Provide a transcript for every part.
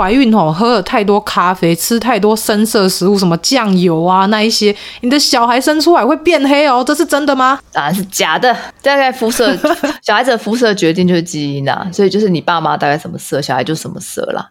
怀孕哦，喝了太多咖啡，吃太多深色食物，什么酱油啊那一些，你的小孩生出来会变黑哦，这是真的吗？当然是假的。大概肤色，小孩子的肤色决定就是基因啊，所以就是你爸妈大概什么色，小孩就什么色啦。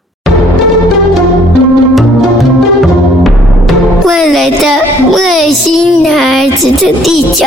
未来的外星孩子的地球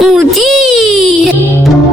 母地。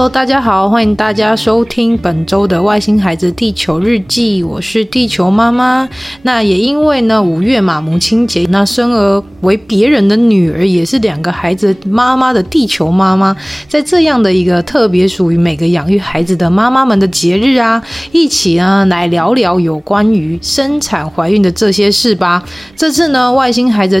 大家好，欢迎大家收听本周的《外星孩子地球日记》，我是地球妈妈。那也因为呢，五月嘛，母亲节，那生而为别人的女儿，也是两个孩子妈妈的地球妈妈，在这样的一个特别属于每个养育孩子的妈妈们的节日啊，一起呢来聊聊有关于生产怀孕的这些事吧。这次呢，《外星孩子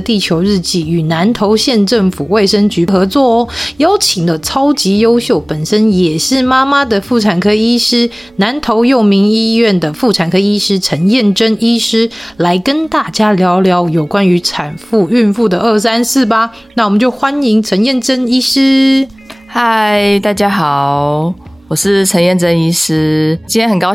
地球日记》与南投县政府卫生局合作哦，邀请了超级优秀本身。也是妈妈的妇产科医师，南投幼民医院的妇产科医师陈燕珍医师来跟大家聊聊有关于产妇、孕妇的二三事吧。那我们就欢迎陈彦真医师。嗨，大家好，我是陈燕珍医师。今天很高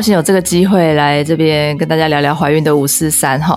兴有这个机会来这边跟大家聊聊怀孕的五四三哈。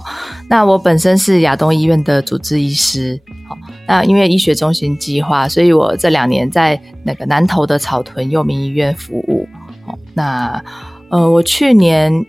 那我本身是亚东医院的主治医师。好，那因为医学中心计划，所以我这两年在那个南投的草屯佑民医院服务。好，那呃，我去年。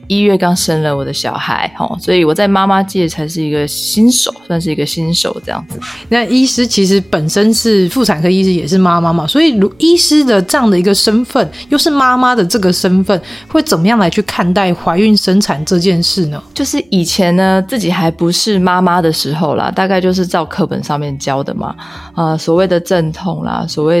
一月刚生了我的小孩，哦，所以我在妈妈界才是一个新手，算是一个新手这样子。那医师其实本身是妇产科医师，也是妈妈嘛，所以如医师的这样的一个身份，又是妈妈的这个身份，会怎么样来去看待怀孕生产这件事呢？就是以前呢，自己还不是妈妈的时候啦，大概就是照课本上面教的嘛，啊、呃，所谓的阵痛啦，所谓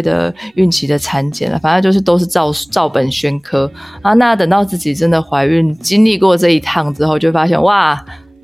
的孕期的产检啦，反正就是都是照照本宣科啊。那等到自己真的怀孕，经历过这一趟之后，就发现哇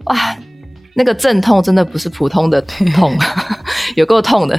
哇，那个阵痛真的不是普通的痛，有够痛的。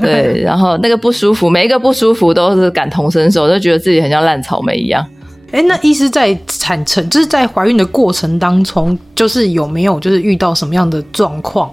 对，然后那个不舒服，每一个不舒服都是感同身受，都觉得自己很像烂草莓一样。哎，那医师在产程，就是在怀孕的过程当中，就是有没有就是遇到什么样的状况？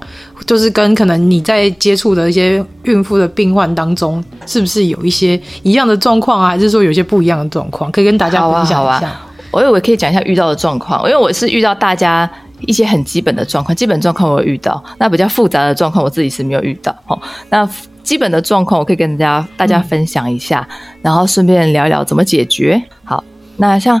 就是跟可能你在接触的一些孕妇的病患当中，是不是有一些一样的状况啊？还是说有些不一样的状况？可以跟大家分享一下。我以为可以讲一下遇到的状况，因为我是遇到大家一些很基本的状况，基本状况我有遇到，那比较复杂的状况我自己是没有遇到。哦，那基本的状况我可以跟大家大家分享一下，嗯、然后顺便聊一聊怎么解决。好，那像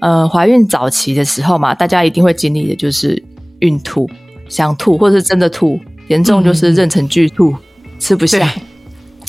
呃怀孕早期的时候嘛，大家一定会经历的就是孕吐、想吐，或者是真的吐，严重就是妊娠剧吐，嗯、吃不下。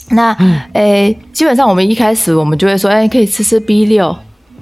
那诶、嗯，基本上我们一开始我们就会说，哎，可以吃吃 B 六，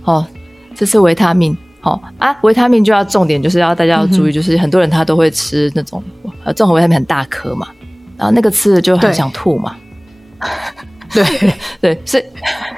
哦。这是维他命，好、哦、啊，维他命就要重点就是要大家要注意，就是很多人他都会吃那种呃综合维他命很大颗嘛，然后那个吃了就很想吐嘛，对。对，所以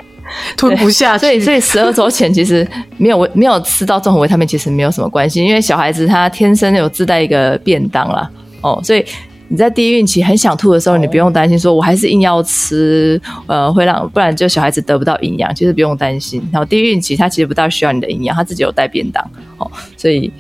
吞不下去，所以所以十二周前其实没有没有吃到综合维他命其实没有什么关系，因为小孩子他天生有自带一个便当啦，哦，所以。你在第一孕期很想吐的时候，你不用担心，说我还是硬要吃，呃，会让不然就小孩子得不到营养，其实不用担心。然后第一孕期他其实不大需要你的营养，他自己有带便当，哦，所以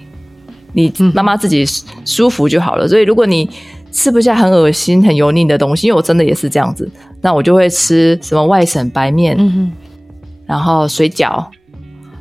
你妈妈自己舒服就好了。所以如果你吃不下很恶心、很油腻的东西，因为我真的也是这样子，那我就会吃什么外省白面，然后水饺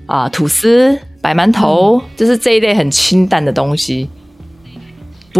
啊、呃、吐司、白馒头，就是这一类很清淡的东西。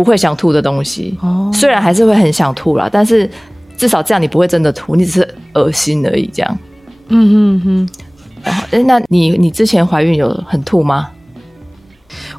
不会想吐的东西，哦，虽然还是会很想吐啦，但是至少这样你不会真的吐，你只是恶心而已。这样，嗯哼哼。哎，那你你之前怀孕有很吐吗？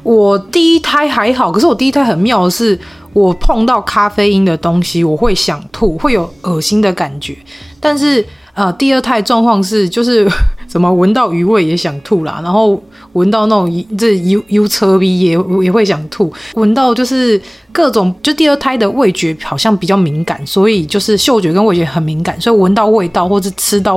我第一胎还好，可是我第一胎很妙的是，我碰到咖啡因的东西，我会想吐，会有恶心的感觉。但是呃，第二胎状况是就是 什么闻到鱼味也想吐啦，然后。闻到那种这油油车鼻也也会想吐，闻到就是各种，就第二胎的味觉好像比较敏感，所以就是嗅觉跟味觉很敏感，所以闻到味道或者吃到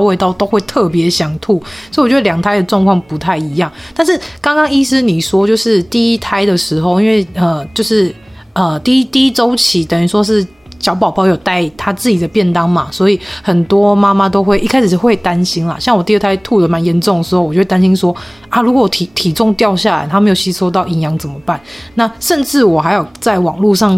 味道都会特别想吐。所以我觉得两胎的状况不太一样。但是刚刚医师你说，就是第一胎的时候，因为呃，就是呃，第一第一周期等于说是小宝宝有带他自己的便当嘛，所以很多妈妈都会一开始会担心啦。像我第二胎吐得蛮严重的时候，我就会担心说啊，如果体体重掉下来，他没有吸收到营养怎么办？那甚至我还有在网络上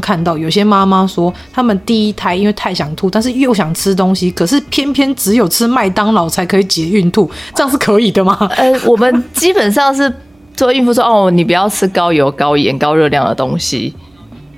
看到有些妈妈说，他们第一胎因为太想吐，但是又想吃东西，可是偏偏只有吃麦当劳才可以解孕吐，这样是可以的吗？呃，我们基本上是做孕妇说哦，你不要吃高油、高盐、高热量的东西，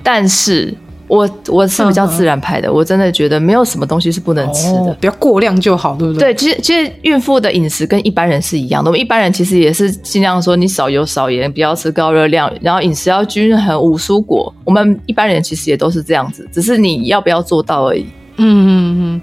但是。我我是比较自然派的，嗯、我真的觉得没有什么东西是不能吃的，哦、不要过量就好，对不对？对，其实其实孕妇的饮食跟一般人是一样的，我们一般人其实也是尽量说你少油少盐，不要吃高热量，然后饮食要均衡，五蔬果。我们一般人其实也都是这样子，只是你要不要做到而已。嗯嗯嗯，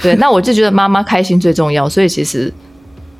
对。那我就觉得妈妈开心最重要，所以其实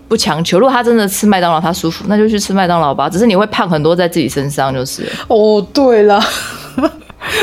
不强求。如果她真的吃麦当劳她舒服，那就去吃麦当劳吧。只是你会胖很多在自己身上，就是。哦，对了。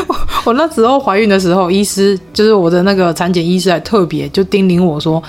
我 我那时候怀孕的时候，医师就是我的那个产检医师，还特别就叮咛我说：“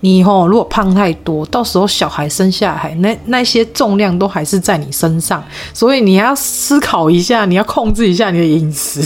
你以后如果胖太多，到时候小孩生下来，那那些重量都还是在你身上，所以你要思考一下，你要控制一下你的饮食。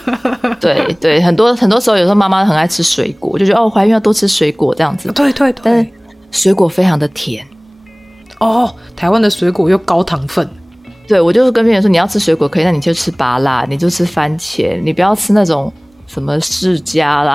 ”对对，很多很多时候，有时候妈妈很爱吃水果，就觉得哦，怀孕要多吃水果这样子。对对对，但是水果非常的甜哦，台湾的水果又高糖分。对，我就是跟病人说，你要吃水果可以，那你就吃芭乐，你就吃番茄，你不要吃那种什么释迦啦，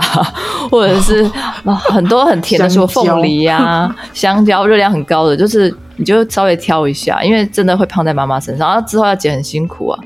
或者是、哦、很多很甜的，什么凤梨呀、啊、香蕉，热量很高的，就是你就稍微挑一下，因为真的会胖在妈妈身上，然后之后要减很辛苦啊。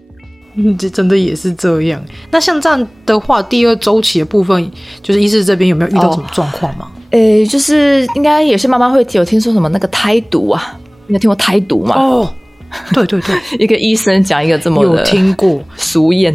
嗯，这真的也是这样。那像这样的话，第二周期的部分，就是医师这边有没有遇到什么状况吗？诶、哦欸，就是应该有些妈妈会有听说什么那个胎毒啊，你有听过胎毒吗？哦。对对对，一个医生讲一个这么有听过俗谚，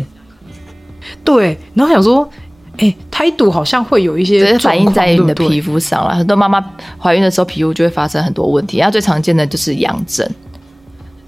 对，然后想说，哎、欸，胎毒好像会有一些反映在你的皮肤上了。很多妈妈怀孕的时候，皮肤就会发生很多问题，然后最常见的就是痒疹。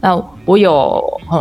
那我有，嗯，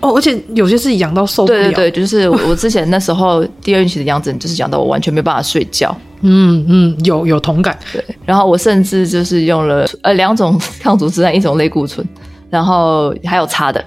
哦，而且有些是痒到受不了。对对对，就是 我之前那时候第二孕期的痒疹，就是痒到我完全没办法睡觉。嗯嗯，有有同感。对，然后我甚至就是用了呃两种抗组织胺，一种类固醇。然后还有擦的，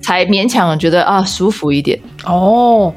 才勉强觉得啊舒服一点哦。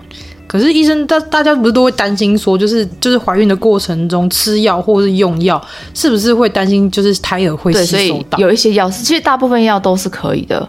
可是医生大大家不是都会担心说，就是就是怀孕的过程中吃药或是用药，是不是会担心就是胎儿会吸收到？有一些药是，其实大部分药都是可以的。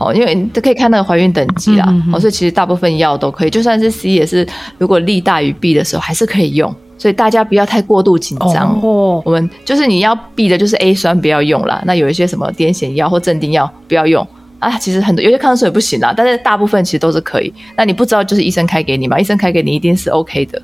哦，因为都可以看那个怀孕等级啦。嗯嗯嗯哦，所以其实大部分药都可以，就算是 C 也是，如果利大于弊的时候还是可以用。所以大家不要太过度紧张。哦，我们就是你要避的，就是 A 酸不要用啦。那有一些什么癫痫药或镇定药不要用啊。其实很多有些抗生素也不行啦，但是大部分其实都是可以。那你不知道，就是医生开给你嘛？医生开给你一定是 OK 的。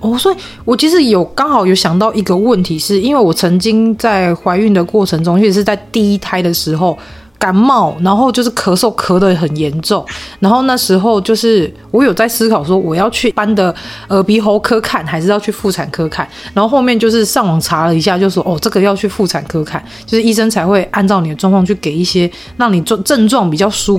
哦，所以我其实有刚好有想到一个问题是，是因为我曾经在怀孕的过程中，也是在第一胎的时候。感冒，然后就是咳嗽，咳得很严重。然后那时候就是我有在思考说，我要去一般的耳鼻喉科看，还是要去妇产科看。然后后面就是上网查了一下，就说哦，这个要去妇产科看，就是医生才会按照你的状况去给一些让你症症状比较舒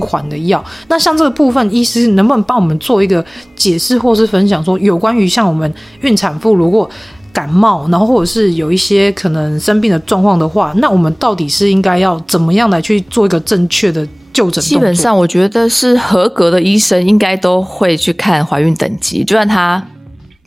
缓的药。那像这个部分，医师能不能帮我们做一个解释或是分享，说有关于像我们孕产妇如果感冒，然后或者是有一些可能生病的状况的话，那我们到底是应该要怎么样来去做一个正确的就诊？基本上，我觉得是合格的医生应该都会去看怀孕等级，就算他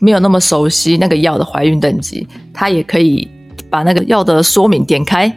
没有那么熟悉那个药的怀孕等级，他也可以把那个药的说明点开，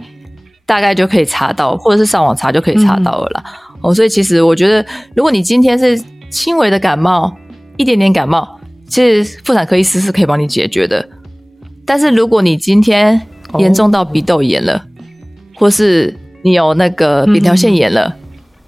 大概就可以查到，或者是上网查就可以查到了啦。嗯、哦，所以其实我觉得，如果你今天是轻微的感冒，一点点感冒，其实妇产科医师是可以帮你解决的。但是如果你今天严重到鼻窦炎了，哦、或是你有那个扁桃腺炎了，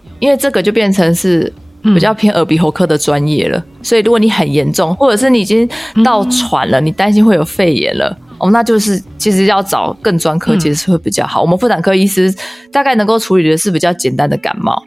嗯、因为这个就变成是比较偏耳鼻喉科的专业了。嗯、所以如果你很严重，或者是你已经到喘了，嗯、你担心会有肺炎了，哦，那就是其实要找更专科，其实是会比较好。嗯、我们妇产科医师大概能够处理的是比较简单的感冒，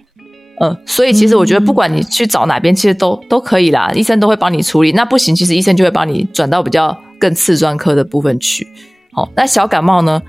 嗯，所以其实我觉得不管你去找哪边，其实都都可以啦，医生都会帮你处理。那不行，其实医生就会帮你转到比较。更次专科的部分去，好，那小感冒呢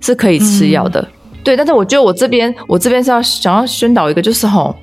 是可以吃药的，嗯、对。但是我觉得我这边，我这边是要想要宣导一个，就是吼，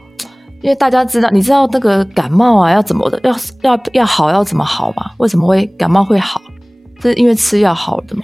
因为大家知道，你知道那个感冒啊要怎么的，要要要好要怎么好吗？为什么会感冒会好？是因为吃药好的吗？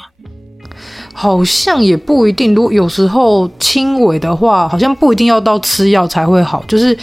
好像也不一定，如果有时候轻微的话，好像不一定要到吃药才会好，就是。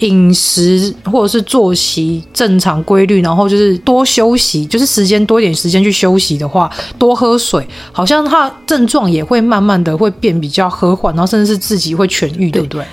饮食或者是作息正常规律，然后就是多休息，就是时间多一点时间去休息的话，多喝水，好像它症状也会慢慢的会变比较和缓，然后甚至是自己会痊愈，对不对？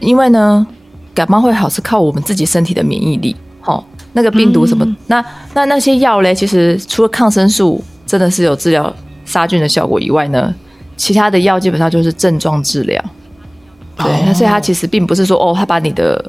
因为呢，感冒会好是靠我们自己身体的免疫力，哦，那个病毒什么，嗯、那那那些药嘞，其实除了抗生素真的是有治疗杀菌的效果以外呢，其他的药基本上就是症状治疗。对，那、所以它其实并不是说哦，它把你的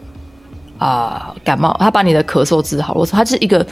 啊、呃、感冒，他把你的咳嗽治好。我说它是一个，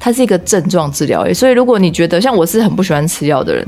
他是一个症状治疗。所以如果你觉得像我是很不喜欢吃药的人，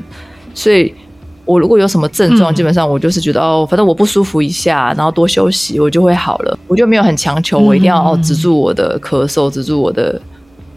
所以我如果有什么症状，嗯、基本上我就是觉得哦，反正我不舒服一下，然后多休息，我就会好了。我就没有很强求，我一定要、嗯、哦止住我的咳嗽，止住我的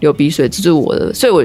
流鼻水，止住我的。所以我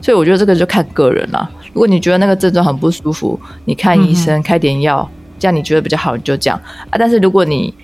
所以我觉得这个就看个人啦。如果你觉得那个症状很不舒服，你看医生、嗯、开点药。这样你觉得比较好，你就这样啊。但是如果你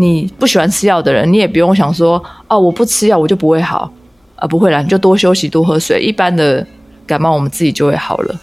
你不喜欢吃药的人，你也不用想说哦，我不吃药我就不会好啊，不会啦，你就多休息，多喝水。一般的感冒我们自己就会好了。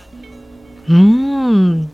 嗯，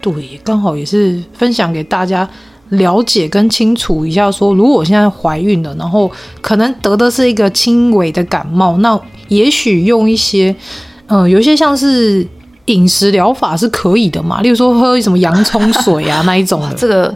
对，刚好也是分享给大家了解跟清楚一下说，说如果我现在怀孕了，然后可能得的是一个轻微的感冒，那也许用一些嗯、呃，有一些像是。饮食疗法是可以的嘛？例如说喝什么洋葱水啊那一种的，这个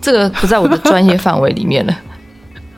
这个不在我的专业范围里面了。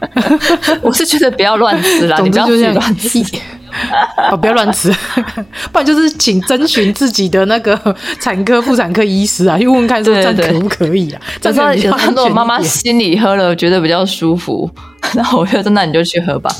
我是觉得不要乱吃啦，你不要乱吃，哦，不要乱吃，不然就是请征询自己的那个产科、妇产科医师啊，去问问看说这样可不可以啊？这样有很多妈妈心里喝了觉得比较舒服，然后我觉得那你就去喝吧。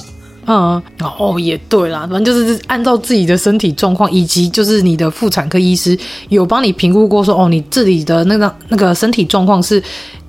嗯，哦，也对啦，反正就是按照自己的身体状况，以及就是你的妇产科医师有帮你评估过说，哦，你这里的那个那个身体状况是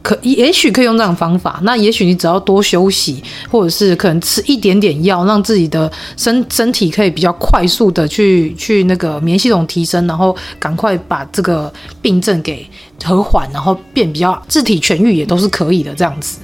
可，也许可以用这种方法。那也许你只要多休息，或者是可能吃一点点药，让自己的身身体可以比较快速的去去那个免疫系统提升，然后赶快把这个病症给和缓，然后变比较自体痊愈，也都是可以的这样子。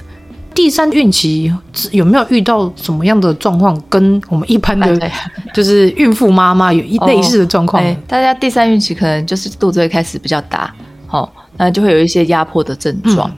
第三孕期有没有遇到什么样的状况，跟我们一般的，就是孕妇妈妈有一类似的状况？哦，大家第三孕期可能就是肚子会开始比较大，好，哦，那就会有一些压迫的症状。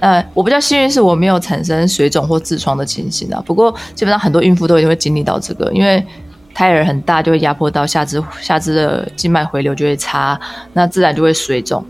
嗯，呃，我比较幸运是我没有产生水肿或痔疮的情形啊。不过基本上很多孕妇都一定会经历到这个，因为胎儿很大就会压迫到下肢，下肢的静脉回流就会差，那自然就会水肿。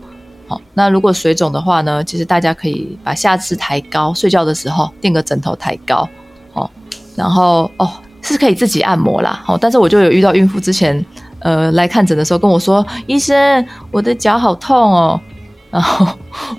好，那如果水肿的话呢，其实大家可以把下肢抬高，睡觉的时候垫个枕头抬高，哦，然后哦是可以自己按摩啦，哦，但是我就有遇到孕妇之前，呃来看诊的时候跟我说，医生我的脚好痛哦，然后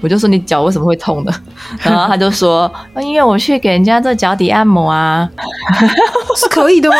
我就说你脚为什么会痛呢？然后他就说，因为我去给人家做脚底按摩啊，是可以的吗？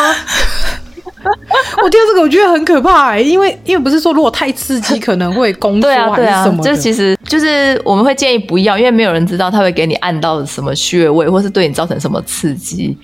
我听到这个，我觉得很可怕因为因为不是说如果太刺激可能会 宫缩还是什么的，这、其实就是我们会建议不要，因为没有人知道他会给你按到什么穴位，或是对你造成什么刺激。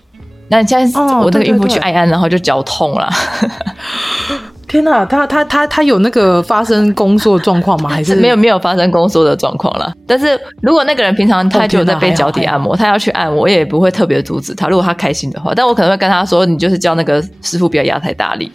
那你现在我那个孕妇去按按，然后就脚痛了。天哪，他他他他有那个发生宫缩状况吗？还是 没有没有发生宫缩的状况了。但是如果那个人平常他就在被脚底按摩，他要去按，我也不会特别阻止他。如果他开心的话，但我可能会跟他说，你就是叫那个师傅不要压太大力。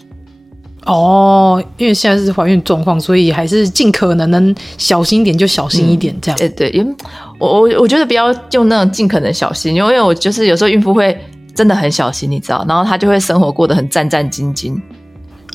哦，因为现在是怀孕状况，所以还是尽可能能小心一点就小心一点，这样。哎、嗯，对，因为我我我觉得不要用那种尽可能小心，因为我就是有时候孕妇会真的很小心，你知道，然后她就会生活过得很战战兢兢。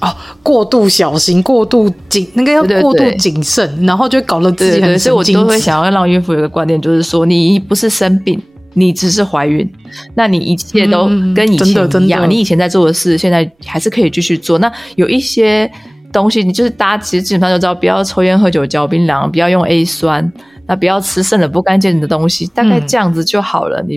哦，过度小心，过度谨，那个要过度谨慎，对对对，然后就搞得自己很。所以我都会想要让孕妇有个观念，就是说，你不是生病，你只是怀孕，那你一切都跟以前一样，你以前在做的事，现在还是可以继续做。那有一些东西，你就是大家其实基本上就知道，不要抽烟喝酒嚼槟榔，不要用 A 酸，那不要吃剩的不干净的东西，大概这样子就好了。嗯、你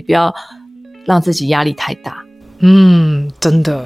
不要让自己压力太大。嗯，真的。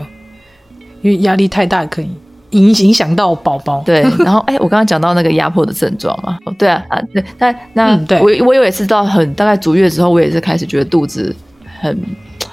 因为压力太大，可以影影响到宝宝。对，然后哎，我刚刚讲到那个压迫的症状嘛，对啊啊，对，那那、嗯、对我我有一次到很大概足月之后，我也是开始觉得肚子很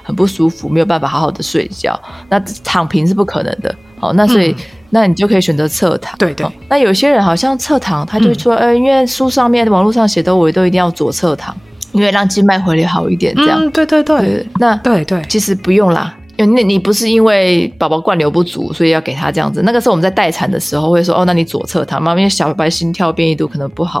很不舒服，没有办法好好的睡觉。那躺平是不可能的，好，那所以、嗯、那你就可以选择侧躺。对对。那有些人好像侧躺，他就说，呃、嗯，因为书上面、网络上写的，我都一定要左侧躺，因为让静脉回流好一点，这样。嗯，对对对。对那对对，其实不用啦。那你不是因为宝宝灌流不足，所以要给他这样子。那个时候我们在待产的时候会说，哦，那你左侧躺嘛，因为小白心跳变异度可能不好，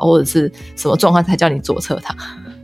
或者是什么状况才叫你左侧躺。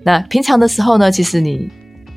那平常的时候呢，其实你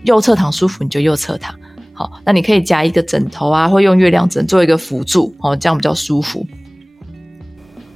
右侧躺舒服你就右侧躺。好，那你可以夹一个枕头啊，或用月亮枕做一个辅助，哦，这样比较舒服。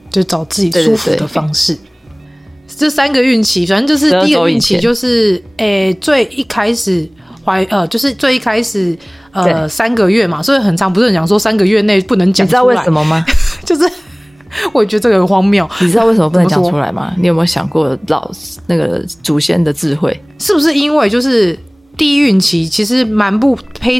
就找自己舒服的方式。对对对，这三个孕期，反正就是第一个孕期，就是诶、欸，最一开始怀呃，就是最一开始呃三个月嘛，所以很长不是很讲说三个月内不能讲出来，你知道为什么吗？就是 我觉得这个很荒谬。你知道为什么不能讲出来吗？你有没有想过老那个祖先的智慧？是不是因为就是第一孕期其实蛮不胚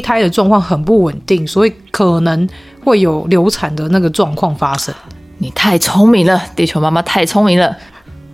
胎的状况很不稳定，所以可能会有流产的那个状况发生？你太聪明了，地球妈妈太聪明了。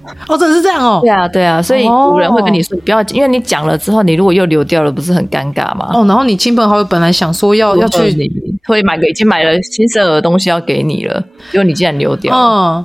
哦，真的是这样哦。对啊，对啊，所以古人会跟你说，不要，因为你讲了之后，你如果又流掉了，不是很尴尬吗？哦，然后你亲朋好友本来想说要要去，会买个已经买了新生儿的东西要给你了，结果你竟然流掉了。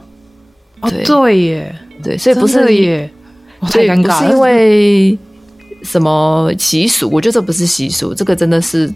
嗯，哦，对耶，对，所以不是耶，太尴尬了，是因为什么习俗？我觉得这不是习俗，这个真的是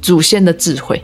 祖先的智慧。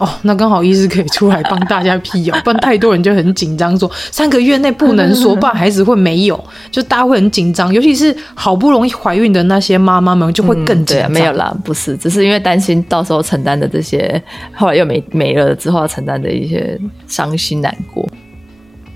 哦，那刚好医师可以出来帮大家辟谣，不然太多人就很紧张，说三个月内不能说，不然孩子会没有，就大家会很紧张，尤其是好不容易怀孕的那些妈妈们就会更紧张。嗯，没有啦，不是，只是因为担心到时候承担的这些，后来又没没了之后要承担的一些伤心难过。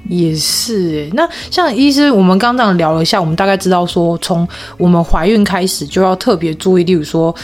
也是，那像医师，我们刚刚这样聊了一下，我们大概知道说，从我们怀孕开始就要特别注意，例如说。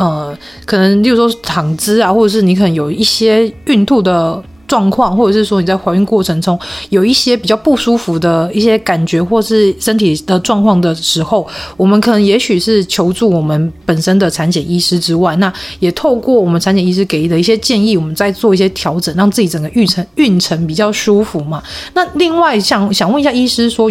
呃，可能例如说躺姿啊，或者是你可能有一些孕吐的状况，或者是说你在怀孕过程中有一些比较不舒服的一些感觉，或是身体的状况的时候，我们可能也许是求助我们本身的产检医师之外，那也透过我们产检医师给的一些建议，我们再做一些调整，让自己整个孕程孕程比较舒服嘛。那另外想想问一下医师，说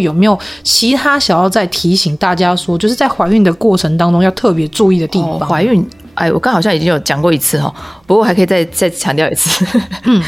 有没有其他想要再提醒大家说，就是在怀孕的过程当中要特别注意的地方？怀孕。哎，我刚好像已经有讲过一次哈，不过还可以再再强调一次。嗯，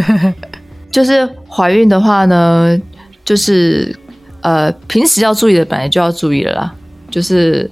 就是怀孕的话呢，就是呃，平时要注意的本来就要注意了啦。就是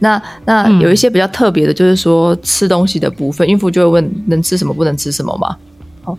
那那有一些比较特别的，就是说吃东西的部分，孕妇就会问能吃什么，不能吃什么嘛。哦，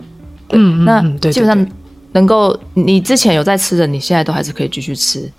嗯，那基本上能够你之前有在吃的，你现在都还是可以继续吃。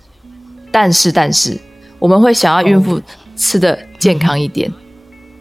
但是但是我们会想要孕妇吃的健康一点。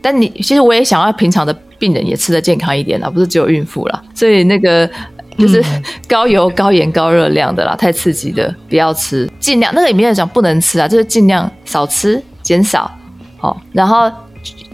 但你其实我也想要平常的病人也吃得健康一点啦，不是只有孕妇啦。所以那个就是高油、高盐、高热量的啦，太刺激的不要吃，尽量那个里面讲不能吃啊，就是尽量少吃、减少。好，然后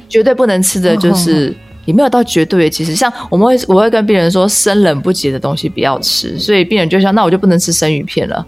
绝对不能吃的就是也没有到绝对，其实像我们会我会跟病人说生冷不及的东西不要吃，所以病人就说那我就不能吃生鱼片了。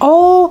哦。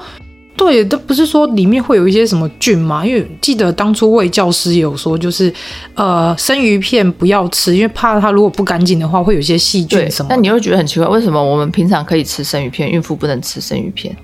对，都不是说里面会有一些什么菌嘛？因为记得当初魏教师也有说，就是呃，生鱼片不要吃，因为怕它如果不干净的话，会有一些细菌什么。那你会觉得很奇怪，为什么我们平常可以吃生鱼片，孕妇不能吃生鱼片？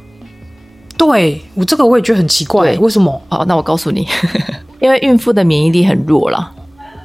对，我这个我也觉得很奇怪，为什么？好，那我告诉你，因为孕妇的免疫力很弱啦，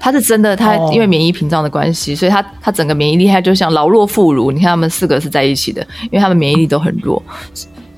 她是真的，她因为免疫屏障的关系，所以她她整个免疫力，她就像老弱妇孺。你看他们四个是在一起的，因为他们免疫力都很弱。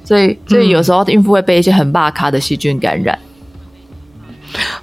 所以，所以有时候孕妇会被一些很大咖的细菌感染。嗯、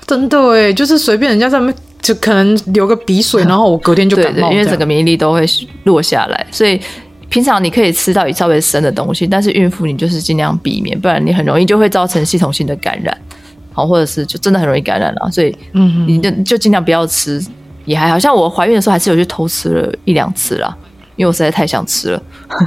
真的哎，就是随便人家上面就可能流个鼻水，然后我隔天就感冒。对，对，因为整个免疫力都会落下来。所以平常你可以吃到稍微生的东西，但是孕妇你就是尽量避免，不然你很容易就会造成系统性的感染，好，或者是就真的很容易感染了。所以，嗯，你就就尽量不要吃，也还好像我怀孕的时候还是有去偷吃了一两次啦。因为我实在太想吃了，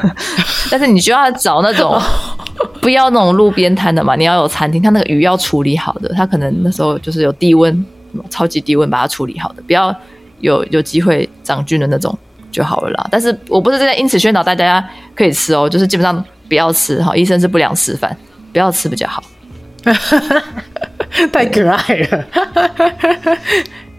但是你就要找那种不要那种路边摊的嘛，你要有餐厅，它那个鱼要处理好的，它可能那时候就是有低温，超级低温把它处理好的，不要有有机会长菌的那种就好了啦。但是我不是在因此宣导大家可以吃哦，就是基本上不要吃哈，医生是不良示范，不要吃比较好。太可爱了。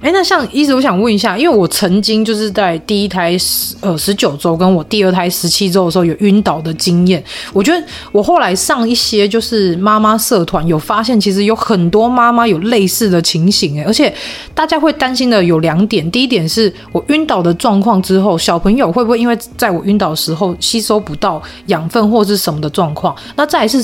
哎，那像医师，我想问一下，因为我曾经就是在第一胎十呃十九周，跟我第二胎十七周的时候有晕倒的经验。我觉得我后来上一些就是妈妈社团，有发现其实有很多妈妈有类似的情形，哎，而且大家会担心的有两点。第一点是我晕倒的状况之后，小朋友会不会因为在我晕倒的时候吸收不到养分或是什么的状况？那再来是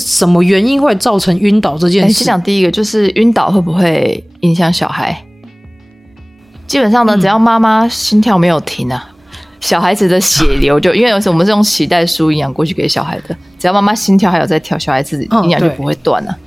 什么原因会造成晕倒这件事？先讲第一个，就是晕倒会不会影响小孩？基本上呢，只要妈妈心跳没有停啊，小孩子的血流就 因为有时候我们是用脐带输营养过去给小孩的，只要妈妈心跳还有在跳，小孩子营养就不会断了。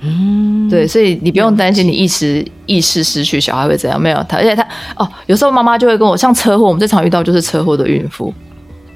嗯，对，所以你不用担心你意识意识失去，小孩会怎样？没有他，而且他哦，有时候妈妈就会跟我，像车祸，我们最常遇到就是车祸的孕妇，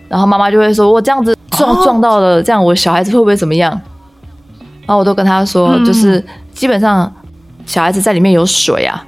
然后妈妈就会说，我这样子撞撞到了，这样我小孩子会不会怎么样？然后我都跟他说，就是基本上小孩子在里面有水啊，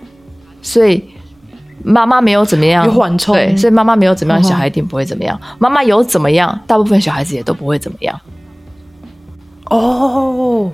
所以妈妈没有怎么样，有缓冲，对，所以妈妈没有怎么样，小孩一定不会怎么样。妈妈有怎么样，大部分小孩子也都不会怎么样。哦。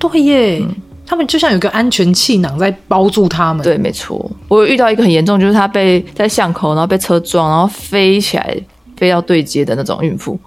对耶，嗯、他们就像有个安全气囊在包住他们。对，没错。我有遇到一个很严重，就是他被在巷口，然后被车撞，然后飞起来，飞到对接的那种孕妇，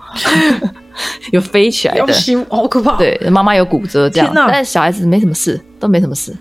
有飞起来的，好可怕。对，妈妈有骨折这样，哪但是小孩子没什么事，都没什么事。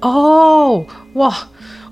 哦，哇！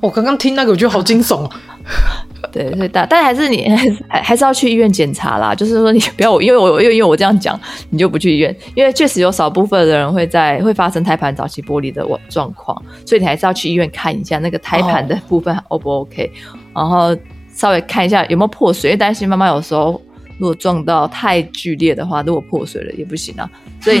我刚刚听那个，我觉得好惊悚。对，所以但但还是你 还是还是要去医院检查啦。就是说你不要，因为我因为因为我这样讲，你就不去医院，因为确实有少部分的人会在会发生胎盘早期剥离的状况，所以你还是要去医院看一下那个胎盘的部分 O 不 OK，然后稍微看一下有没有破水，因为担心妈妈有时候如果撞到太剧烈的话，如果破水了也不行啊。所以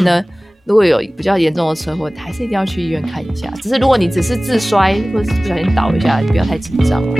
呢，如果有比较严重的车祸，还是一定要去医院看一下。只是如果你只是自摔或者是不小心倒一下，你不要太紧张了。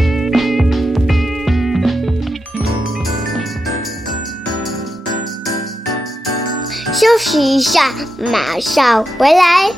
休息一下，马上回来。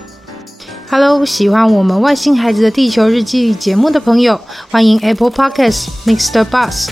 Hello，喜欢我们外星孩子的地球日记节目的朋友，欢迎 Apple Podcasts Mr. Bus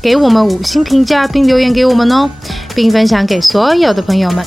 给我们五星评价并留言给我们哦，并分享给所有的朋友们。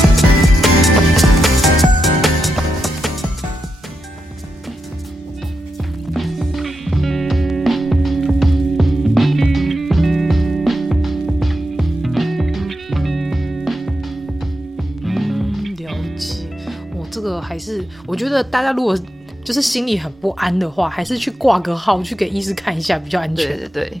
是我觉得大家如果就是心里很不安的话，还是去挂个号，去给医师看一下比较安全。对对对。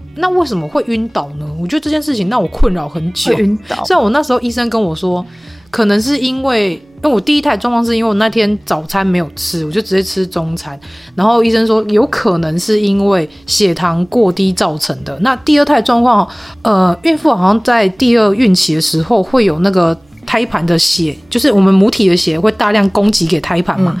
那为什么会晕倒呢？我觉得这件事情让我困扰很久。晕倒。虽然我那时候医生跟我说，可能是因为，因为我第一胎状况是因为我那天早餐没有吃，我就直接吃中餐。然后医生说有可能是因为血糖过低造成的。那第二胎状况，呃，孕妇好像在第二孕期的时候会有那个。胎盘的血，就是我们母体的血会大量供给给胎盘嘛，嗯、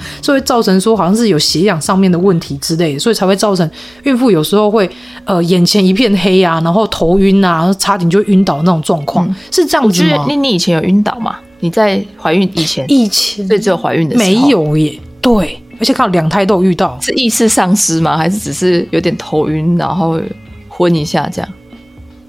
所以会造成说好像是有血氧上面的问题之类的，所以才会造成孕妇有时候会呃眼前一片黑啊，然后头晕啊，差点就晕倒那种状况，嗯、是这样子吗？你你以前有晕倒吗？你在怀孕以前？以前，所以只有怀孕的时候没有耶。对，而且看两胎都有遇到，是意识丧失吗？还是只是有点头晕，然后昏一下这样？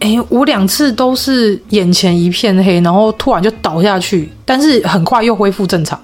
哎，我两次都是眼前一片黑，然后突然就倒下去，但是很快又恢复正常，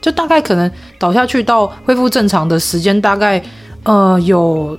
就大概可能倒下去到恢复正常的时间大概呃有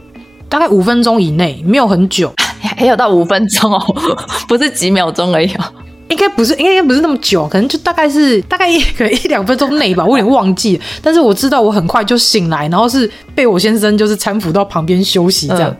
大概五分钟以内，没有很久，还有到五分钟哦，不是几秒钟而已哦，应该不是，应该不是那么久，可能就大概是大概一可能一两分钟内吧，我有点忘记了，但是我知道我很快就醒来，然后是被我先生就是搀扶到旁边休息这样，嗯、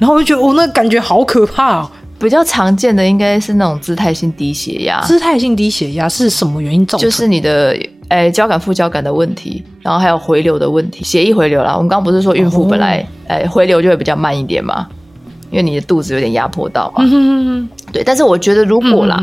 然后我就觉得我、哦、那感觉好可怕哦。比较常见的应该是那种姿态性低血压。姿态性低血压是什么原因造成？就是你的诶、欸、交感副交感的问题，然后还有回流的问题，血液回流啦。我们刚刚不是说孕妇本来诶、回流就会比较慢一点嘛，因为你的肚子有点压迫到嘛。嗯、哼哼对，但是我觉得如果啦，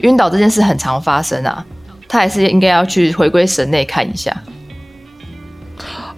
晕、嗯、倒这件事很常发生啊，他还是应该要去回归神内看一下。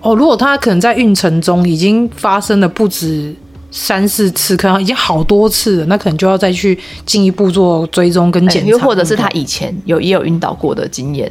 哦，如果他可能在孕程中已经发生了不止。三四次，可能已经好多次了，那可能就要再去进一步做追踪跟检查，又、欸、或者是他以前有也有晕倒过的经验。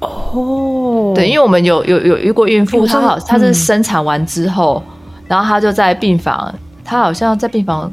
哦，对，因为我们有有有遇过孕妇，她好，她是生产完之后，嗯、然后她就在病房，她好像在病房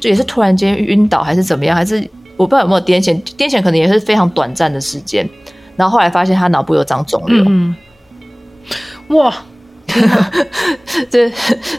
就也是突然间晕倒还是怎么样，还是我不知道有没有癫痫，癫痫可能也是非常短暂的时间，然后后来发现她脑部有长肿瘤。嗯，哇。对，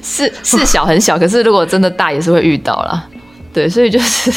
是是小很小，可是如果真的大，也是会遇到啦。对，所以就是，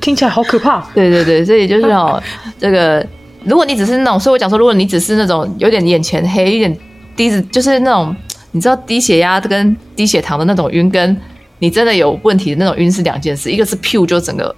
听起来好可怕。对对对，所以就是哦，这个如果你只是那种，所以我讲说，如果你只是那种有点眼前黑、有点低子，就是那种你知道低血压跟低血糖的那种晕，跟你真的有问题的那种晕是两件事。一个是 pure 就整个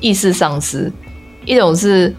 意识丧失，一种是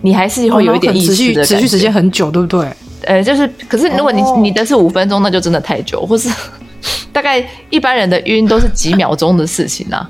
你还是会有一点意识的、哦、持续持续时间很久，对不对？呃，就是，可是如果你、哦、你的是五分钟，那就真的太久，或是 大概一般人的晕都是几秒钟的事情啊。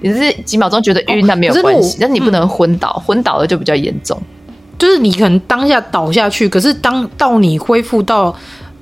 你是几秒钟觉得晕，那没有关系，但是你不能昏倒，嗯、昏倒了就比较严重。就是你可能当下倒下去，可是当到你恢复到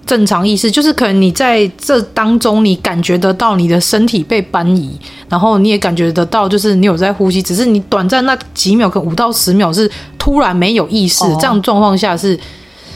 正常意识，就是可能你在这当中，你感觉得到你的身体被搬移，然后你也感觉得到，就是你有在呼吸，只是你短暂那几秒，可能五到十秒是突然没有意识，哦、这样状况下是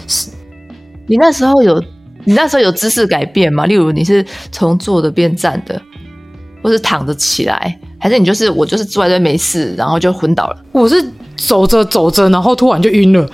是。你那时候有你那时候有姿势改变吗？例如你是从坐的变站的，或是躺着起来？还是你就是我就是坐在这没事，然后就昏倒了。我是走着走着，然后突然就晕了。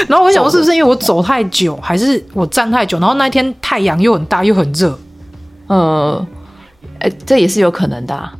然后我想，是不是因为我走太久，还是我站太久？然后那一天太阳又很大又很热。呃，哎，这也是有可能的啊。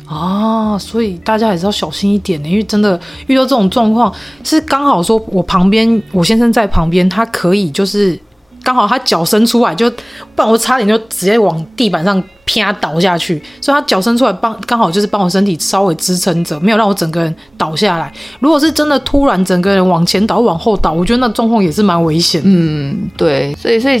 啊，所以大家还是要小心一点呢，因为真的遇到这种状况，是刚好说我旁边我先生在旁边，他可以就是。刚好他脚伸出来，就不然我差点就直接往地板上啪倒下去。所以他脚伸出来帮，刚好就是帮我身体稍微支撑着，没有让我整个人倒下来。如果是真的突然整个人往前倒、往后倒，我觉得那状况也是蛮危险。嗯，对，所以所以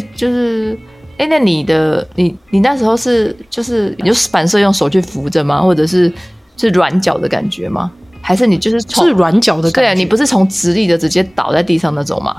就是，哎，那你的你你那时候是就是你就反射用手去扶着吗？或者是是软脚的感觉吗？还是你就是从是软脚的感觉？对啊，你不是从直立的直接倒在地上那种吗？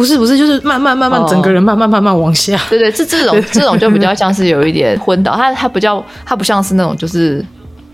不是不是，就是慢慢慢慢，整个人慢慢慢慢往下。哦、对对，是这种 这种就比较像是有一点昏倒，它它比较它不像是那种就是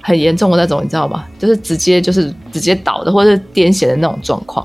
很严重的那种，你知道吗？就是直接就是直接倒的，或者是癫痫的那种状况。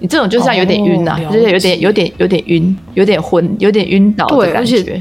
你这种就像有点晕呐、啊，哦、就是有点有点有点晕，有点昏，有点晕倒的感觉。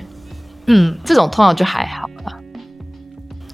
嗯，这种通常就还好啦。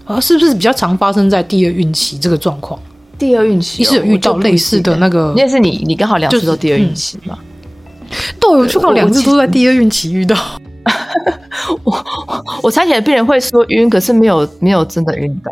啊，是不是比较常发生在第二孕期这个状况？第二孕期，你是有遇到类似的那个？那是你你刚好两次都第二孕期吗？嗯对，我就刚好两次都在第二孕期遇到。我我猜起来病人会说晕，可是没有没有真的晕到。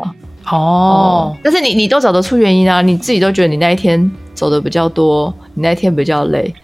哦、oh. 嗯，但是你你都找得出原因啊？你自己都觉得你那一天走的比较多，你那一天比较累，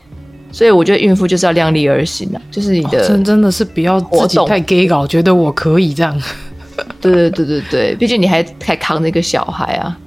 所以我觉得孕妇就是要量力而行啊，就是你的、oh, 真真的是不要自己太 gay 搞，觉得我可以这样。对对对对对，毕竟你还还扛着一个小孩啊，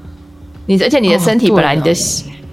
你而且你的身体本来你的。Oh,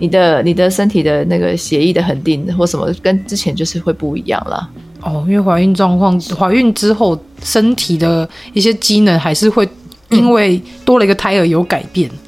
你的你的身体的那个血液的恒定或什么，跟之前就是会不一样了。哦，因为怀孕状况，怀孕之后身体的一些机能还是会因为多了一个胎儿有改变，嗯、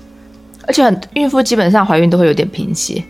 而且很孕妇基本上怀孕都会有点贫血。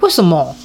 为什么？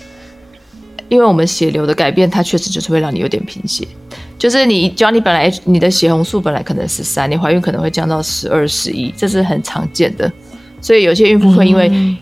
因为我们血流的改变，它确实就是会让你有点贫血。就是你，只要你本来你的血红素本来可能十三，你怀孕可能会降到十二、十一，这是很常见的。所以有些孕妇会因为、嗯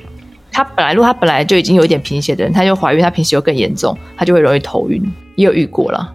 她本来，如果她本来就已经有一点贫血的人，她就怀孕，她贫血又更严重，她就会容易头晕。也有遇过了。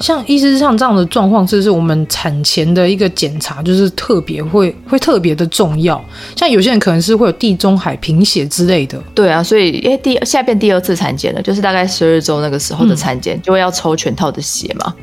像意思像这样的状况，是不是我们产前的一个检查，就是特别会会特别的重要。像有些人可能是会有地中海贫血之类的。对啊，所以因为第现在变第二次产检了，就是大概十二周那个时候的产检，嗯、就会要抽全套的血嘛。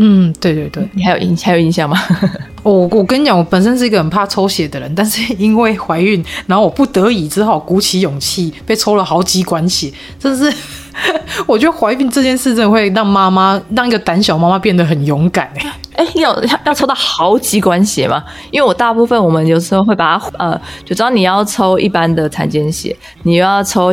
嗯，对对对，你还有印还有印象吗？我、哦、我跟你讲，我本身是一个很怕抽血的人，但是因为怀孕，然后我不得已只好鼓起勇气被抽了好几管血。真是，我觉得怀孕这件事真的会让妈妈让一个胆小妈妈变得很勇敢哎哎，要要要抽到好几管血吗？因为我大部分我们有时候会把它呃，就知道你要抽一般的产检血，你又要抽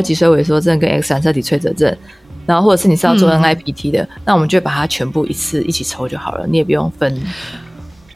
脊髓萎缩症跟 X 染色体脆折症。然后，或者是你是要做 NIPT 的，嗯、那我们就把它全部一次一起抽就好了，你也不用分。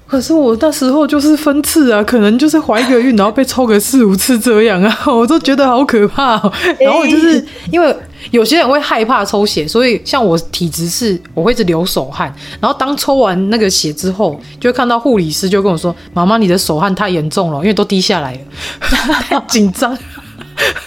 可是我那时候就是分次啊，可能就是怀一个孕，然后被抽个四五次这样啊，我都觉得好可怕、喔。然后就是因为有些人会害怕抽血，所以像我体质是，我会一直流手汗。然后当抽完那个血之后，就会看到护理师就跟我说：“妈妈，你的手汗太严重了，因为都滴下来了，太 紧张，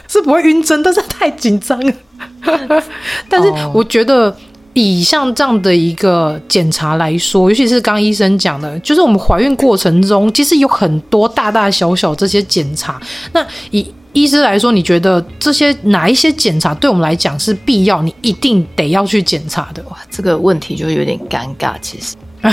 是不会晕针，但是太紧张了。” 但是我觉得，以像这样的一个检查来说，尤其是刚医生讲的，就是我们怀孕过程中，其实有很多大大小小这些检查。那以医师来说，你觉得这些哪一些检查对我们来讲是必要？你一定得要去检查的？哇，这个问题就有点尴尬。其实，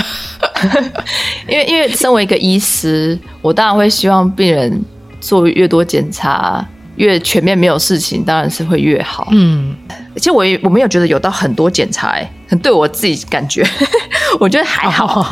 因为因为身为一个医师，我当然会希望病人做越多检查。越全面没有事情，当然是会越好。嗯，其实我也我没有觉得有到很多检查，对我自己感觉，我觉得还好。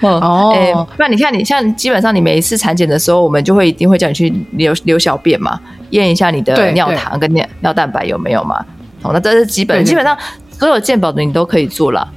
哦，那你看，你像基本上你每一次产检的时候，我们就会一定会叫你去留留小便嘛，验一下你的尿糖跟尿尿蛋白有没有嘛。哦，那这是基本，基本上所有健保的你都可以做了。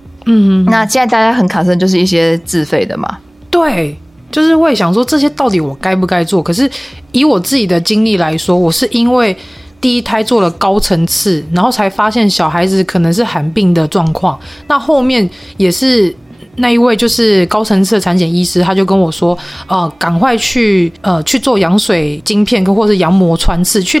嗯，那现在大家很卡身就是一些自费的嘛。对，就是会想说这些到底我该不该做？可是以我自己的经历来说，我是因为第一胎做了高层次，然后才发现小孩子可能是寒病的状况。那后面也是。那一位就是高层次的产检医师，他就跟我说，呃，赶快去呃去做羊水晶片，或者是羊膜穿刺，去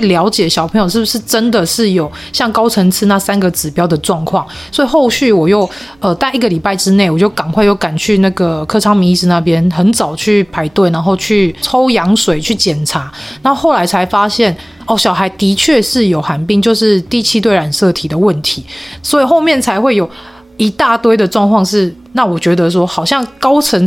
了解小朋友是不是真的是有像高层次那三个指标的状况。所以后续我又呃在一个礼拜之内，我就赶快又赶去那个柯昌明医师那边，很早去排队，然后去抽羊水去检查。然后后来才发现，哦，小孩的确是有寒病，就是第七对染色体的问题，所以后面才会有。一大堆的状况是，那我觉得说，好像高层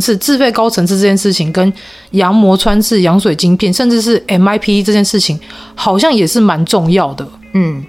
次自费高层次这件事情，跟羊膜穿刺、羊水晶片，甚至是 MIP 这件事情，好像也是蛮重要的。嗯，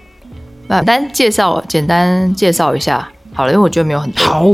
简单介绍，简单介绍一下好了，因为我觉得没有很多。好，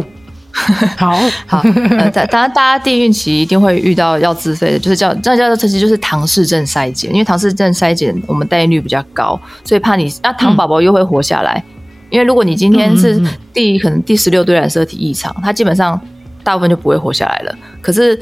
好，好。呃，当然，大家第一孕期一定会遇到要自费的，就是叫这叫做其实就是唐氏症筛检，因为唐氏症筛检我们代孕率比较高，所以怕你那唐宝宝又会活下来。嗯因为如果你今天是第可能第十六对染色体异常，它基本上大部分就不会活下来了。可是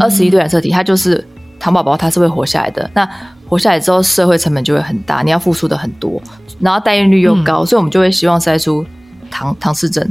二十一对染色体，它就是糖宝宝，它是会活下来的。那活下来之后，社会成本就会很大，你要付出的很多，然后代孕率又高，所以我们就会希望筛出唐唐氏症。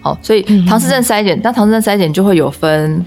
好，所以唐氏症筛检，那唐氏症筛检就会有分，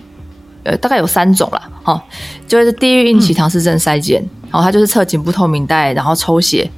呃，大概有三种啦。好，就是第一孕期唐氏症筛检，然后它就是测颈部透明带，然后抽血。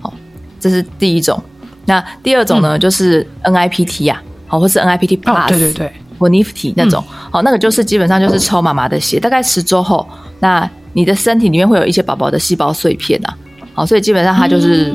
好，这是第一种。那第二种呢，嗯、就是 NIPT 呀，好，或是 NIPT Plus，、哦、对对对，或 NIPT 那种，好、嗯，那个就是基本上就是抽妈妈的血，大概十周后，那你的身体里面会有一些宝宝的细胞碎片呐，好，所以基本上它就是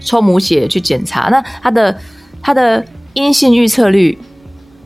抽母血去检查，嗯、那它的它的阴性预测率，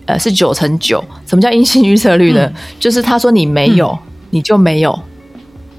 呃，是九成九。什么叫阴性预测率呢？嗯、就是他说你没有，嗯、你就没有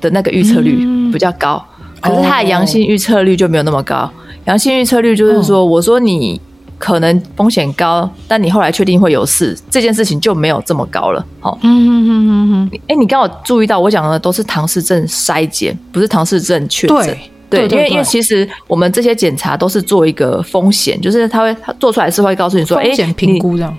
的那个预测率比较高，嗯、可是它的阳性预测率就没有那么高。阳性预测率就是说，我说你可能风险高，但你后来确定会有事，这件事情就没有这么高了。好，嗯嗯嗯嗯嗯。哎，你刚好注意到我讲的都是唐氏症筛检，不是唐氏症确诊。对，对，因为因为其实我们这些检查都是做一个风险，就是他会他做出来是会告诉你说，哎，风险评估这样。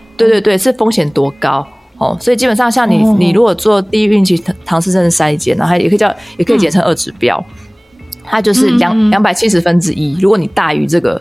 对对对，是风险多高？哦，所以基本上像你你如果做第一孕期唐唐氏症筛检，然后也可以叫也可以简称二指标。它就是两两百七十分之一，如果你大于这个，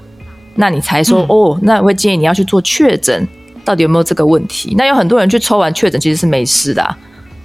那你才说、嗯、哦，那我会建议你要去做确诊，到底有没有这个问题？那有很多人去抽完确诊其实是没事的、啊，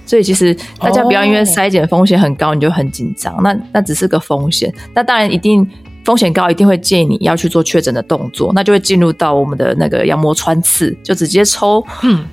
所以其实大家不要因为筛检风险很高你就很紧张，哦、那那只是个风险。那当然一定风险高，一定会建议你要去做确诊的动作，那就会进入到我们的那个羊膜穿刺，就直接抽嗯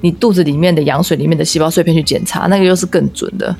你肚子里面的羊水里面的细胞碎片去检查，那个又是更准的。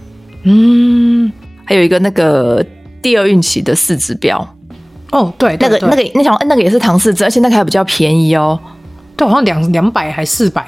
嗯，还有一个那个。第二孕期的四指标。哦，对，对，对，那个那个那想那个也是唐氏症，而且那个还比较便宜哦，对，好像两两百还四百，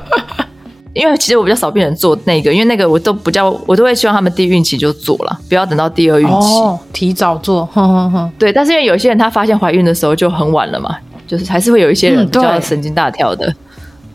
因为其实我比较少病人做那个，因为那个我都不叫，我都会希望他们第一孕期就做了，不要等到第二孕期，哦，提早做，哼哼哼，对，但是因为有些人她发现怀孕的时候就很晚了嘛，就是还是会有一些人比较神经大条的。嗯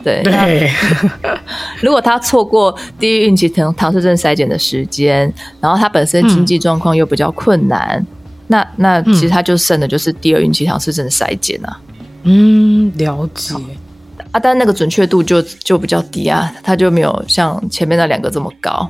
对，对 如果他错过第一孕期唐唐氏症筛检的时间，然后他本身经济状况又比较困难，嗯、那那其实他就剩的就是第二孕期唐氏症筛检啊。嗯，了解。啊，但那个准确度就就比较低啊，他就没有像前面那两个这么高。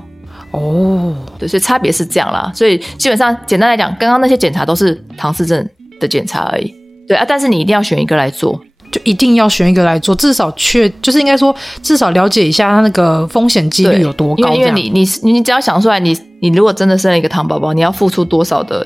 哦，对，所以差别是这样啦。所以基本上简单来讲，刚刚那些检查都是唐氏症的检查而已。对啊，但是你一定要选一个来做。就一定要选一个来做，至少确就是应该说，至少了解一下他那个风险几率有多高。因为因为你你你只要想出来，你你如果真的生了一个糖宝宝，你要付出多少的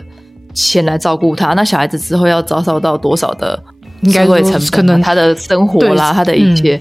钱来照顾他？那小孩子之后要遭受到多少的社会成本？可能他的生活啦，他的一些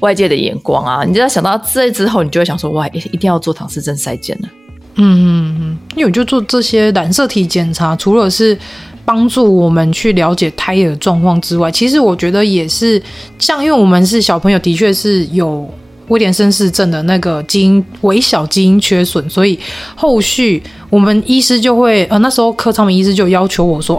外界的眼光啊，嗯、你只要想到这之后，你就会想说，哇，一定要做唐氏症筛检了。嗯嗯嗯，因为我就做这些染色体检查，除了是。帮助我们去了解胎儿状况之外，其实我觉得也是像，因为我们是小朋友，的确是有威廉森氏症的那个基因微小基因缺损，所以后续我们医师就会呃那时候柯昌明医师就要求我说，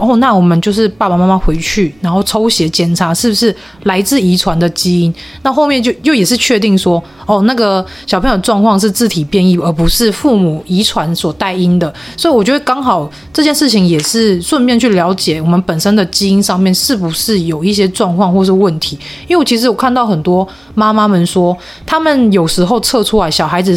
哦，那我们就是爸爸妈妈回去，然后抽血检查是不是来自遗传的基因。那后面就又也是确定说，哦，那个小朋友状况是自体变异，而不是父母遗传所带因的。所以我觉得刚好这件事情也是顺便去了解我们本身的基因上面是不是有一些状况或是问题。因为我其实我看到很多妈妈们说，他们有时候测出来小孩子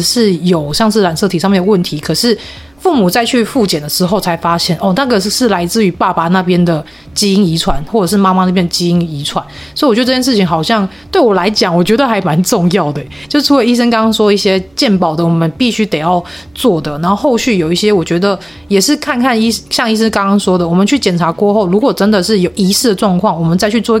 是有像是染色体上面的问题，可是。父母再去复检的时候，才发现哦，那个是是来自于爸爸那边的基因遗传，或者是妈妈那边基因遗传。所以我觉得这件事情好像对我来讲，我觉得还蛮重要的。就除了医生刚刚说一些健保的，我们必须得要做的，然后后续有一些，我觉得也是看看医，像医生刚刚说的，我们去检查过后，如果真的是有疑似的状况，我们再去做一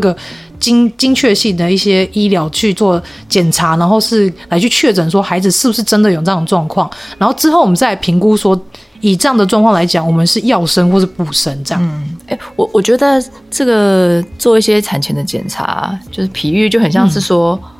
个。精精确性的一些医疗去做检查，然后是来去确诊说孩子是不是真的有这样的状况，然后之后我们再来评估说，以这样的状况来讲，我们是要生或是不生这样。嗯，哎，我我觉得这个做一些产前的检查，就是比喻就很像是说，嗯、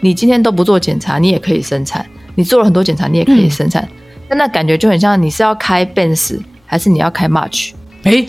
你今天都不做检查，你也可以生产；你做了很多检查，你也可以生产。但、嗯、那感觉就很像你是要开 Benz 还是你要开 March？哎，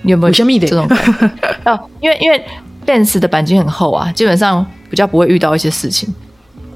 你有没有这种感觉？哦，因为因为。Benz 的钣金很厚啊，基本上比较不会遇到一些事情，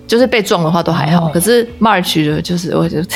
就是被撞的话都还好。Oh. 可是 March 的，就是我觉得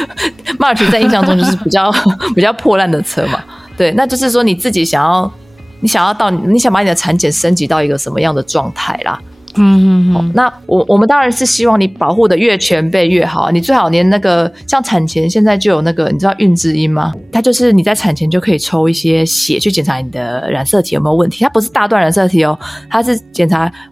March 在印象中就是比较 比较破烂的车嘛。对，那就是说你自己想要，你想要到，你想把你的产检升级到一个什么样的状态啦？嗯嗯嗯，那我我们当然是希望你保护的越全备越好。你最好连那个像产前现在就有那个，你知道孕知音吗？它就是你在产前就可以抽一些血去检查你的染色体有没有问题。它不是大段染色体哦，它是检查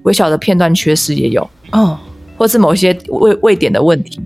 微小的片段缺失也有哦，或是某一些位位点的问题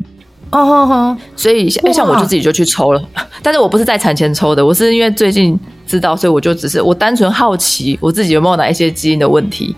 哦哦哦。所以像像我就自己就去抽了，但是我不是在产前抽的，我是因为最近知道，所以我就只是我单纯好奇我自己有没有哪一些基因的问题。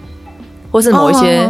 或是某一些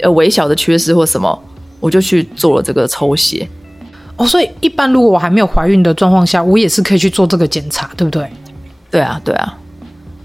呃微小的缺失或什么，我就去做了这个抽血。哦，所以一般如果我还没有怀孕的状况下，我也是可以去做这个检查，对不对？对啊，对啊。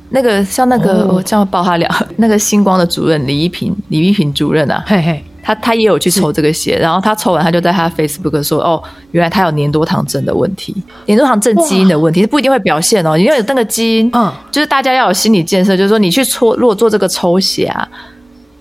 那个像那个我这样报他俩，那个星光的主任李一平，李一平主任啊，嘿嘿，他他也有去抽这个血，然后他抽完他就在他 Facebook 说，哦，原来他有黏多糖症的问题，黏多糖症基因的问题，不一定会表现哦，因为有那个基因，嗯，就是大家要有心理建设，就是说你去抽，如果做这个抽血啊，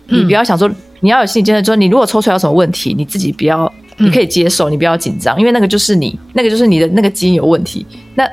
你不要想说你要有心理建设，说你如果抽出来有什么问题，你自己不要，你可以接受，你不要紧张，因为那个就是你，那个就是你的那个基因有问题，那。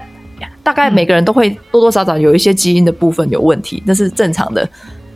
大概每个人都会多多少少有一些基因的部分有问题，那是正常的，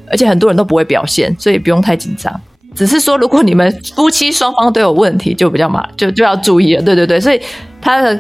而且很多人都不会表现，所以不用太紧张。只是说，如果你们夫妻双方都有问题，就比较麻，就就要注意了。对对对，所以它的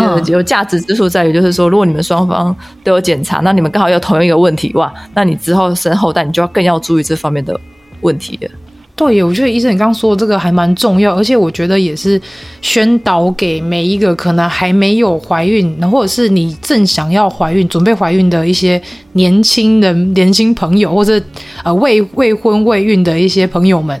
有价值之处在于，就是说，如果你们双方都有检查，那你们刚好有同一个问题哇，那你之后生后代，你就要更要注意这方面的问题了。对，我觉得医生你刚刚说的这个还蛮重要，而且我觉得也是宣导给每一个可能还没有怀孕，或者是你正想要怀孕、准备怀孕的一些年轻人、年轻朋友，或者呃未未婚未孕的一些朋友们，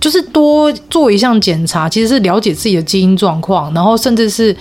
就是多做一项检查，其实是了解自己的基因状况，然后甚至是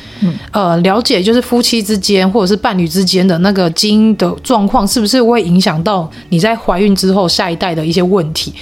呃了解就是夫妻之间或者是伴侣之间的那个基因的状况，是不是会影响到你在怀孕之后下一代的一些问题。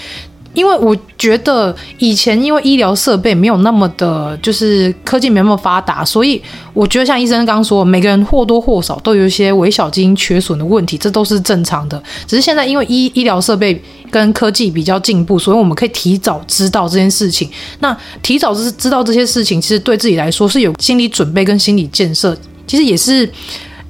因为我觉得以前因为医疗设备没有那么的，就是科技没那么发达，所以我觉得像医生刚刚说，每个人或多或少都有一些微小基因缺损的问题，这都是正常的。只是现在因为医医疗设备跟科技比较进步，所以我们可以提早知道这件事情。那提早知知道这些事情，其实对自己来说是有心理准备跟心理建设，其实也是。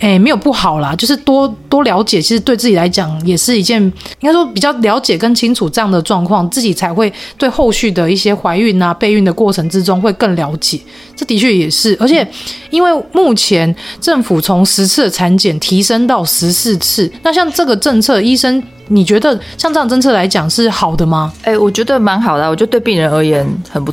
哎，没有不好啦，就是多多了解，其实对自己来讲也是一件，应该说比较了解跟清楚这样的状况，自己才会对后续的一些怀孕啊、备孕的过程之中会更了解。这的确也是，而且因为目前政府从十次的产检提升到十四次，那像这个政策，医生你觉得像这样政策来讲是好的吗？哎，我觉得蛮好的，我觉得对病人而言很不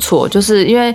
错，就是因为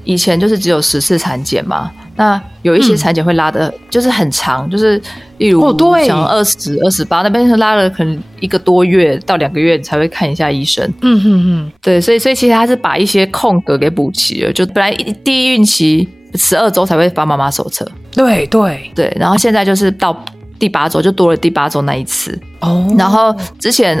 以前就是只有十次产检嘛。那有一些产检会拉的，就是很长，嗯、就是例如像二十二十八那边是拉了可能一个多月到两个月才会看一下医生。嗯哼哼，对，所以所以其实他是把一些空格给补齐了，就本来第一孕期十二周才会发妈妈手册，对对。对，然后现在就是到第八周就多了第八周那一次。哦，然后之前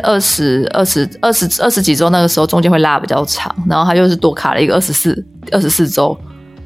二十二十二十二十几周那个时候中间会拉比较长，然后他就是多卡了一个二十四二十四周。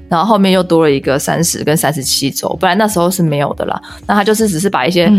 然后后面又多了一个三十跟三十七周，不然那时候是没有的啦。那他就是只是把一些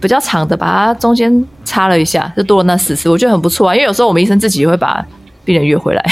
比较长的，把它中间插了一下，就多了那四次，我觉得很不错啊。因为有时候我们医生自己会把病人约回来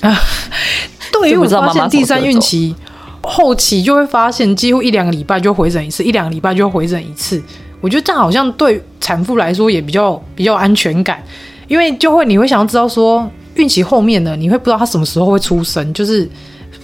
啊。对，因为我发现第三孕期后期就会发现，几乎一两个礼拜就回诊一次，一两个礼拜就回诊一次。我觉得这样好像对产妇来说也比较比较安全感，因为就会你会想要知道说孕期后面呢，你会不知道她什么时候会出生，就是。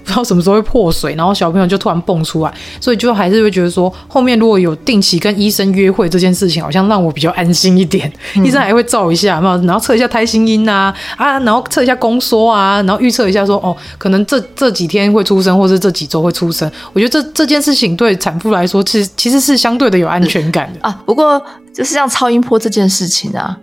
不知道什么时候会破水，然后小朋友就突然蹦出来，所以就还是会觉得说，后面如果有定期跟医生约会这件事情，好像让我比较安心一点。嗯、医生还会照一下，然后测一下胎心音啊啊，然后测一下宫缩啊，然后预测一下说，哦，可能这这几天会出生，或是这几周会出生。我觉得这这件事情对产妇来说，其实其实是相对的有安全感的啊。不过就是像超音波这件事情啊，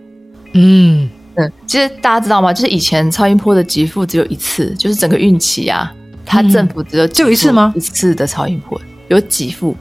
嗯嗯，其实大家知道吗？就是以前超音波的给付只有一次，就是整个孕期啊。他政府只有就一次吗？一次的超音波有几副，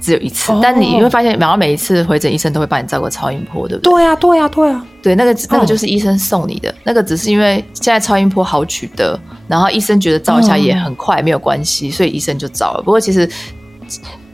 只有一次。但你会发现，然后每一次回诊，医生都会帮你照个超音波，对不对？对呀，对呀，对呀。对，那个那个就是医生送你的，那个只是因为现在超音波好取得，然后医生觉得照一下也很快，没有关系，所以医生就照了。不过其实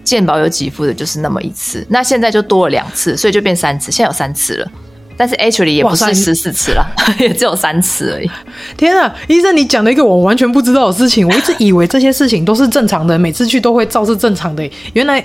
健保有几副的就是那么一次，那现在就多了两次，所以就变三次，现在有三次了。但是 actually 也不是十四次了，也只有三次而已。天啊，医生，你讲了一个我完全不知道的事情。我一直以为这些事情都是正常的，每次去都会照是正常的。原来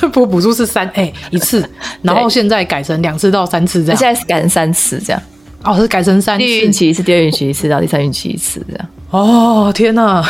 这波补助是三 哎一次，然后现在改成两次到三次这样。现在是改成三次这样。哦，是改成三次。第一孕期一次，第二孕期一次，到第三孕期一次这样。哦，天哪！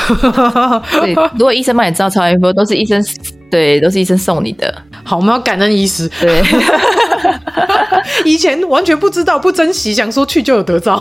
对，如果医生帮你照超音波，都是医生对，都是医生送你的。好，我们要感恩医师。对。以前完全不知道，不珍惜，想说去就有得照。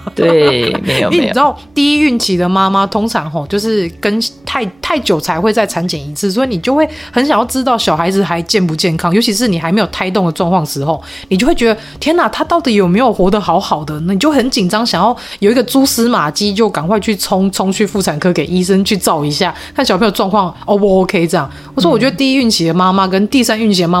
对，没有。因为你知道，第一孕期的妈妈通常吼，就是跟太太久才会再产检一次，所以你就会很想要知道小孩子还健不健康，尤其是你还没有胎动的状况时候，你就会觉得天哪，他到底有没有活得好好的？那你就很紧张，想要有一个蛛丝马迹，就赶快去冲冲去妇产科给医生去照一下，看小朋友状况 O 不 OK 这样。我说，我觉得第一孕期的妈妈跟第三孕期的妈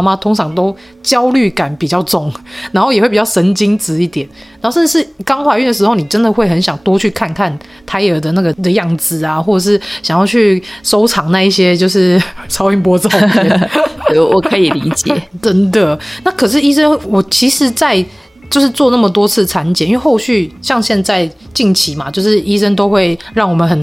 妈通常都焦虑感比较重。然后也会比较神经质一点，然后甚至是刚怀孕的时候，你真的会很想多去看看胎儿的那个的样子啊，或者是想要去收藏那一些就是 超音波照片，我可以理解，真的。那可是医生，我其实，在就是做那么多次产检，因为后续像现在近期嘛，就是医生都会让我们很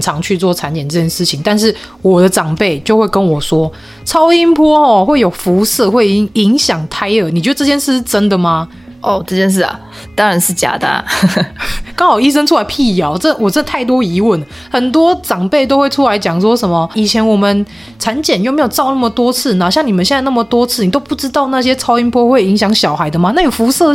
常去做产检这件事情，但是我的长辈就会跟我说，超音波哦会有辐射，会影影响胎儿，你觉得这件事是真的吗？哦，这件事啊，当然是假的啊。刚好医生出来辟谣，这我这太多疑问，很多长辈都会出来讲说什么，以前我们产检又没有照那么多次，哪像你们现在那么多次，你都不知道那些超音波会影响小孩的吗？那有辐射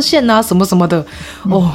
线啊，什么什么的。哦，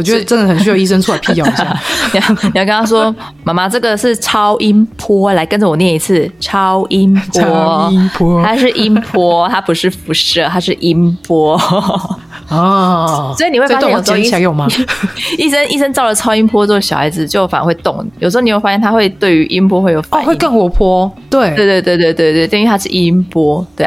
我觉得真的很需要医生出来辟谣一下。你要你要跟他说，妈妈，这个是超音波，来跟着我念一次，超音波，超音波，它是音波，它不是辐射，它是音波。哦，所以你会发现有时候医生有吗？医生医生照了超音波之后，小孩子就反而会动。有时候你会发现他会对于音波会有反应，哦，会更活泼。对对对对对对对，因为它是音波。对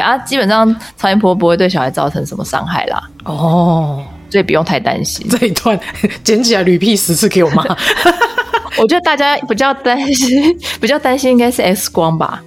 啊，基本上超音波不会对小孩造成什么伤害啦。哦，所以不用太担心。这一段剪起来，捋屁十次给我妈。我觉得大家比较担心，比较担心应该是 X 光吧。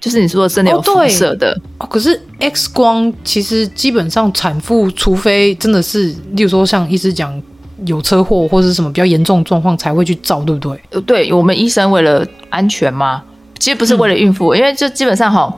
就是你说的真的有辐射的。哦，可是 X 光其实基本上产妇，除非真的是，例如说像医师讲有车祸或者是什么比较严重状况才会去照，对不对？呃，对，我们医生为了安全嘛，其实不是为了孕妇，嗯、因为就基本上哈，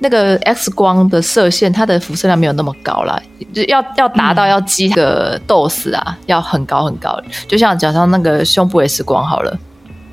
那个 X 光的射线它的辐射量没有那么高啦，就要要达到要击个 dose 啊，嗯、要很高很高，就像假设那个胸部 X 光好了。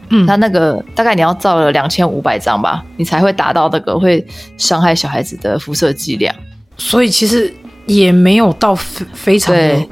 嗯，它那个大概你要照了两千五百张吧，你才会达到那个会伤害小孩子的辐射剂量。所以其实也没有到非非常对，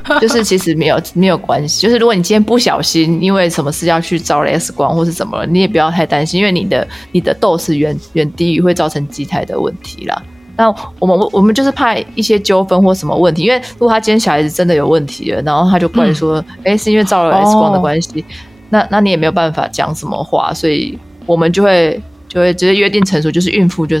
就是其实没有没有关系。就是如果你今天不小心因为什么事要去照了 X 光或是怎么了，你也不要太担心，因为你的你的 dose 是远远低于会造成畸胎的问题啦。那我们我们就是怕一些纠纷或什么问题，因为如果他今天小孩子真的有问题了，然后他就怪说，哎、嗯，是因为照了 X 光的关系。哦那那你也没有办法讲什么话，所以我们就会就会直接约定成熟，就是孕妇就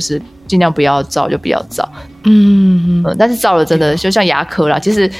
是尽量不要照就不要照，嗯嗯，但是照了真的就像牙科啦，其实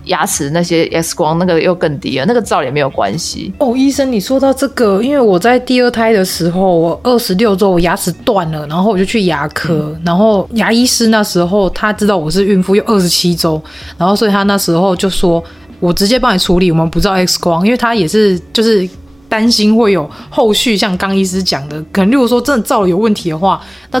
牙齿那些 X 光那个又更低了，那个照也没有关系。哦，医生，你说到这个，因为我在第二胎的时候，我二十六周我牙齿断了，然后我就去牙科，嗯、然后牙医师那时候他知道我是孕妇，又二十七周，然后所以他那时候就说，我直接帮你处理，我们不照 X 光，因为他也是就是。担心会有后续，像刚医师讲的，可能如果说真的照了有问题的话，那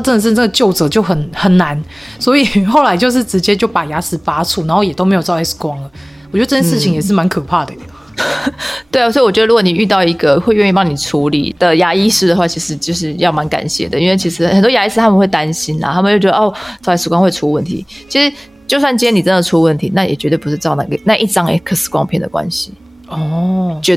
真的是这个救者就很很难。所以后来就是直接就把牙齿拔除，然后也都没有照 X 光了。我觉得这件事情也是蛮可怕的。嗯、对啊，所以我觉得如果你遇到一个会愿意帮你处理的牙医师的话，其实就是要蛮感谢的，因为其实很多牙医师他们会担心啊，他们就觉得哦，照 X 光会出问题。其实就算今天你真的出问题，那也绝对不是照那个那一张 X 光片的关系。哦，绝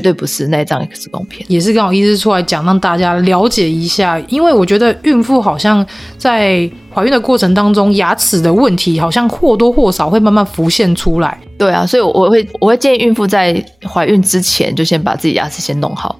对不是那一张 X 光片，也是刚好医师出来讲，让大家了解一下。因为我觉得孕妇好像在怀孕的过程当中，牙齿的问题好像或多或少会慢慢浮现出来。对啊，所以我会我会建议孕妇在怀孕之前就先把自己牙齿先弄好。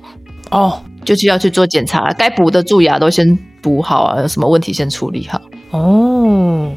哦，就是要去做检查，该补的蛀牙都先补好啊，有什么问题先处理好。哦。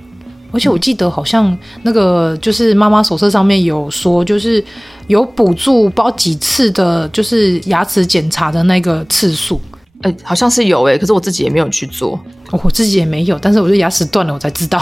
而且我记得好像那个就是妈妈手册上面有说，就是有补助包几次的，就是牙齿检查的那个次数。哎、欸，好像是有哎、欸，可是我自己也没有去做。哦，我自己也没有，但是我就牙齿断了，我才知道。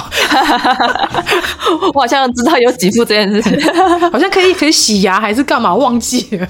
我好像知道有几副这件事情，好像可以可以洗牙还是干嘛，忘记了。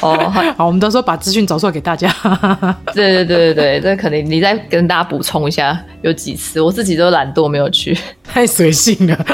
哦，好，我们到时候把资讯找出来给大家。对对对对对，这可能你再跟大家补充一下，有几次我自己都懒惰没有去，太随性了，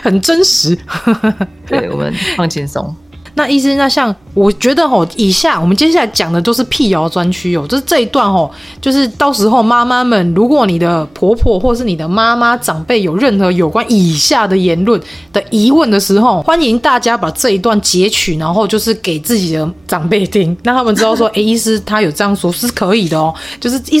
很真实。对，我们放轻松。那医生，那像我觉得吼，以下我们接下来讲的都是辟谣专区哦，就是这一段吼，就是到时候妈妈们，如果你的婆婆或是你的妈妈长辈有任何有关以下的言论的疑问的时候，欢迎大家把这一段截取，然后就是给自己的长辈听，让他们知道说，哎、欸，医师他有这样说，是可以的哦，就是医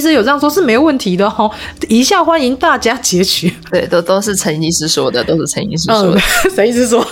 师有这样说，是没有问题的哦。以下欢迎大家截取，对，都都是陈医师说的，都是陈医师说的，陈、嗯、医师说。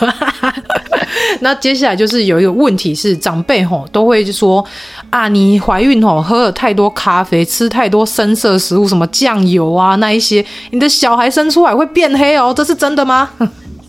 那接下来就是有一个问题是，长辈吼都会说啊，你怀孕吼喝了太多咖啡，吃太多深色食物，什么酱油啊那一些，你的小孩生出来会变黑哦，这是真的吗？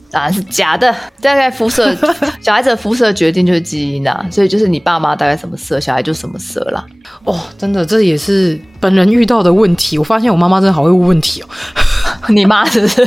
当然是假的。大概肤色，小孩子的肤色决定就是基因啊，所以就是你爸妈大概什么色，小孩就什么色啦。哦，真的，这也是本人遇到的问题。我发现我妈妈真的好会问问题哦。你妈是不是？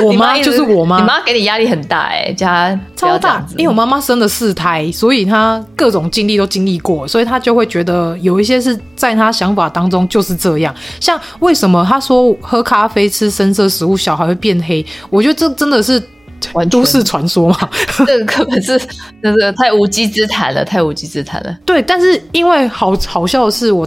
我妈就是我妈，你妈给你压力很大哎、欸，家超大，因为我妈妈生了四胎，所以她各种经历都经历过，所以她就会觉得有一些是在她想法当中就是这样。像为什么她说喝咖啡、吃深色食物，小孩会变黑？我觉得这真的是。都市传说嘛，这个根本是真的太无稽之谈了，太无稽之谈了。对，但是因为好好笑的是，我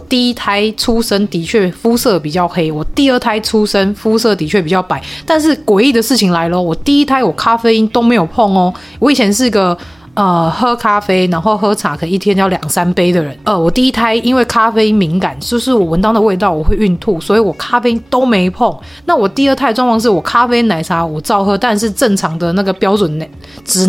第一胎出生的确肤色比较黑，我第二胎出生肤色的确比较白。但是诡异的事情来了，我第一胎我咖啡因都没有碰哦，我以前是个。呃，喝咖啡，然后喝茶，可以一天要两三杯的人。呃，我第一胎因为咖啡敏感，就是我闻到的味道我会孕吐，所以我咖啡都没碰。那我第二胎状况是我咖啡奶茶我照喝，但是正常的那个标准内值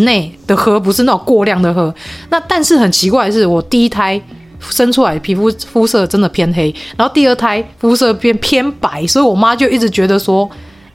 内的喝，不是那种过量的喝。那但是很奇怪的是，我第一胎生出来皮肤肤色真的偏黑，然后第二胎肤色变偏白，所以我妈就一直觉得说，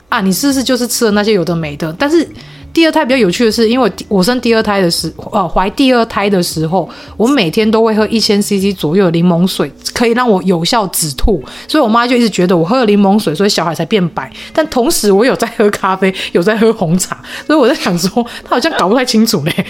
啊，你是不是就是吃了那些有的没的？但是。第二胎比较有趣的是，因为我生第二胎的时，呃，怀第二胎的时候，我每天都会喝一千 CC 左右的柠檬水，可以让我有效止吐。所以我妈就一直觉得我喝了柠檬水，所以小孩才变白。但同时我有在喝咖啡，有在喝红茶，所以我在想说，她好像搞不太清楚嘞。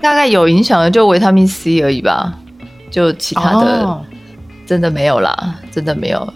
大概有影响的就维他命 C 而已吧，就其他的真的没有啦，真的没有。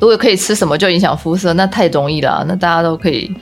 如果可以吃什么就影响肤色，那太容易了，那大家都可以。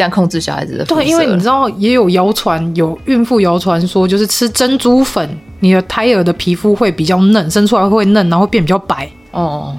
这样控制小孩子的。对，因为你知道也有谣传，有孕妇谣传说，就是吃珍珠粉，你的胎儿的皮肤会比较嫩，生出来会嫩，然后变比较白。哦，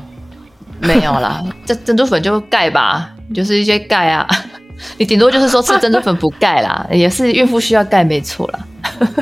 没有啦，这珍珠粉就钙吧，就是一些钙啊。你顶多就是说吃珍珠粉补钙啦，也是孕妇需要钙，没错啦。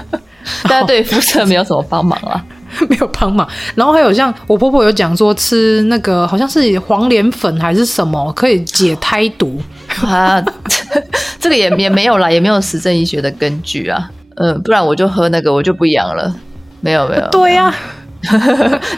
但是对肤色没有什么帮忙啦。没有帮忙，然后还有像我婆婆有讲说吃那个好像是黄连粉还是什么可以解胎毒。啊，这个也也没有啦，也没有实证医学的根据啊，嗯，不然我就喝那个我就不养了，没有没有，对呀、啊，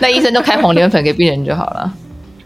那医生就开黄连粉给病人就好了。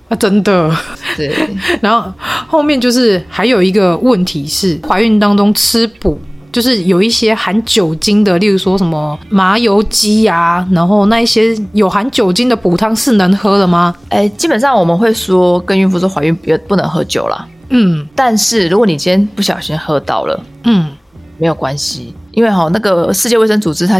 啊，真的，对，然后后面就是还有一个问题是怀孕当中吃补。就是有一些含酒精的，例如说什么麻油鸡呀，然后那一些有含酒精的补汤是能喝的吗？哎，基本上我们会说跟孕妇说怀孕别不能喝酒啦。嗯，但是如果你今天不小心喝到了，嗯，没有关系，因为哈那个世界卫生组织它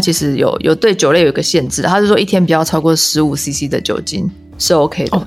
其实有有对酒类有一个限制，它是说一天不要超过十五 CC 的酒精是 OK 的。哦，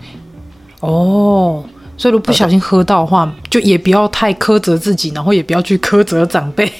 哦，所以如果不小心喝到的话，就也不要太苛责自己，然后也不要去苛责长辈。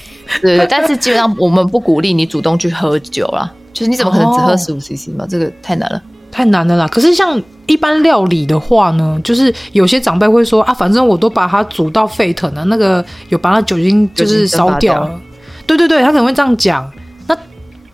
对对，但是基本上我们不鼓励你主动去喝酒啦，就是你怎么可能只喝十五 CC 嘛？这个太难了。太难了啦！可是像一般料理的话呢，就是有些长辈会说啊，反正我都把它煮到沸腾了，那个有把它酒精就是烧掉了。对对对，他可能会这样讲。那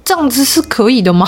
这样子是可以的吗？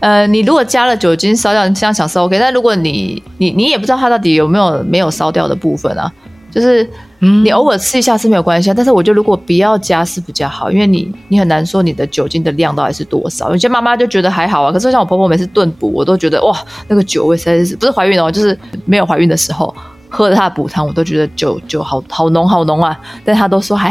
呃，你如果加了酒精烧掉，你这样想是 OK，但如果你你你也不知道它到底有没有没有烧掉的部分啊，就是。嗯，你偶尔吃一下是没有关系，但是我觉得如果不要加是比较好，因为你你很难说你的酒精的量到底是多少。有些妈妈就觉得还好啊，可是像我婆婆每次炖补，我都觉得哇，那个酒味实在是不是怀孕哦，就是没有怀孕的时候喝了她的补汤，我都觉得酒酒好好浓好浓啊。但她都说还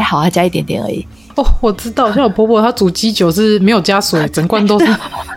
好，她加一点点而已。哦，我知道，像我婆婆她煮鸡酒是没有加水，整罐都是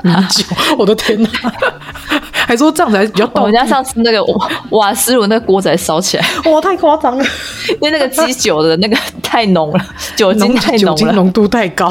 米酒。我的天哪！还说这样子还比较冻。我们家上次那个瓦斯炉那个锅子还烧起来，哇，太夸张了！因为那个鸡酒的那个太浓了，酒精太浓了，酒精浓度太高。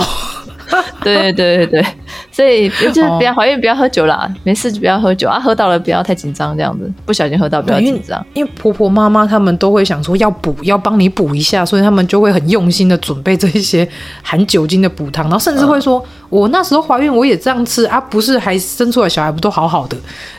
对对对对对，所以就是不要怀孕不要喝酒啦，哦、没事就不要喝酒啊，喝到了不要太紧张，这样子不小心喝到不要紧张。因为婆婆妈妈他们都会想说要补，要帮你补一下，所以他们就会很用心的准备这一些含酒精的补汤，然后甚至会说、嗯、我那时候怀孕我也这样吃啊，不是还生出来小孩不都好好的，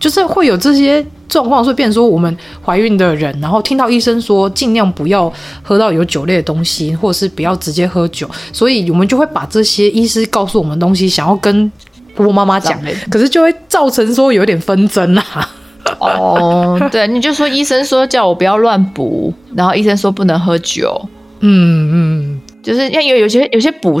就是会有这些。状况，所以变成说我们怀孕的人，然后听到医生说尽量不要喝到有酒类的东西，或者是不要直接喝酒，所以我们就会把这些医师告诉我们的东西，想要跟婆婆妈妈讲，可是就会造成说有点纷争啊。哦，对，你就说医生说叫我不要乱补，然后医生说不能喝酒，嗯嗯，就是因为有有些有些补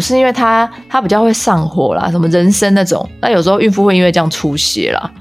是因为它它比较会上火啦，什么人参那种，那有时候孕妇会因为这样出血啦。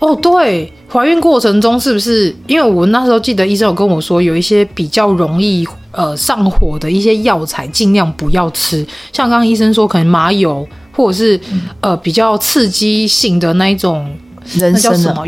哦，对，怀孕过程中是不是？因为我那时候记得医生有跟我说，有一些比较容易呃上火的一些药材，尽量不要吃。像刚刚医生说，可能麻油或者是、嗯、呃比较刺激性的那一种，人参什么？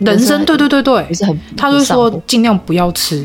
人参，对对对对，也是很。他就说尽量不要吃。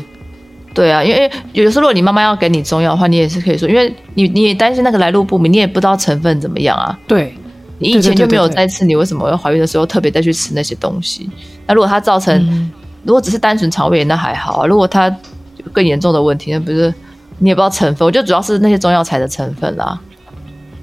对啊，因为有的时候如果你妈妈要给你中药的话，你也是可以说，因为你你也担心那个来路不明，你也不知道成分怎么样啊。对。你以前就没有在吃，你为什么要怀孕的时候特别再去吃那些东西？那如果它造成，嗯、如果只是单纯肠胃炎，那还好啊。如果它有更严重的问题，那不是你也不知道成分。我觉得主要是那些中药材的成分啦。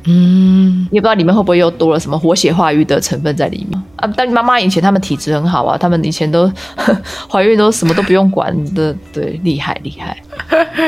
嗯，你也不知道里面会不会又多了什么活血化瘀的成分在里面啊？但妈妈以前他们体质很好啊，他们以前都 怀孕都什么都不用管的，对，厉害厉害。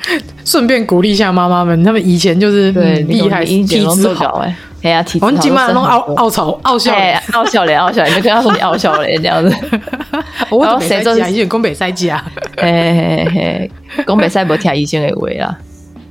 顺便鼓励一下妈妈们，他们以前就是对厉害，体质好哎。哎呀，体质好。我们今晚弄傲傲潮傲笑脸，傲笑脸，傲笑脸，你就跟他说你 傲笑脸这样子。我谁知道医院公北赛季啊？嘿嘿嘿，宫北赛不听医生的话啦。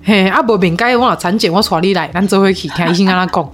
嘿，啊无病改，我若产检，我带你来，咱做伙去听医生跟他讲。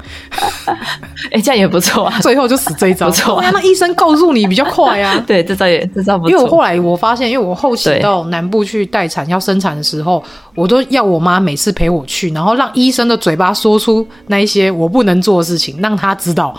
哎，这样也不错啊。最后就死这一招，不错啊。那医生告诉你比较快啊。对，这招也这招不错。因为我后来我发现，因为我后期到南部去待产要生产的时候，我都要我妈每次陪我去，然后让医生的嘴巴说出那一些我不能做的事情，让他知道。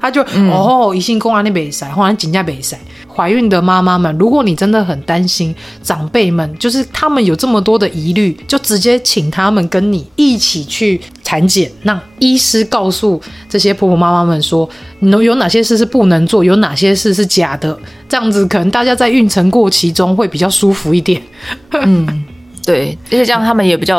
他就、嗯、哦，疑心公安那边塞，后来紧接北塞。怀孕的妈妈们，如果你真的很担心长辈们，就是他们有这么多的疑虑，就直接请他们跟你一起去产检，让医师告诉这些婆婆妈妈们说，有有哪些事是不能做，有哪些事是假的，这样子可能大家在孕程过程中会比较舒服一点。嗯，对，而且这样他们也比较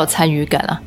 有参与感啊。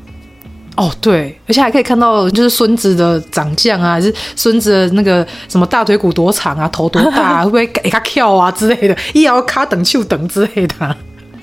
哦，对，而且还可以看到，就是孙子的长相啊，还是孙子的那个什么大腿骨多长啊，头多大啊，会不会给他跳啊之类的，一摇卡等秀等之类的。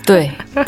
对，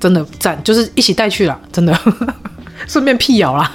真的赞，就是一起带去了，真的，顺便辟谣啦。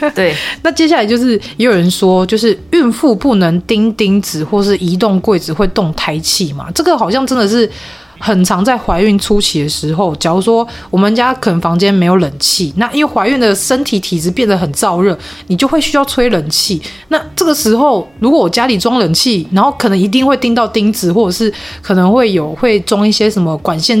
对，那接下来就是也有人说，就是孕妇不能钉钉子或是移动柜子会动胎气嘛，这个好像真的是。很常在怀孕初期的时候，假如说我们家可能房间没有冷气，那因为怀孕的身体体质变得很燥热，你就会需要吹冷气。那这个时候，如果我家里装冷气，然后可能一定会钉到钉子，或者是可能会有会装一些什么管线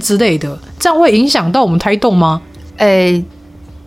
之类的，这样会影响到我们胎动吗？诶，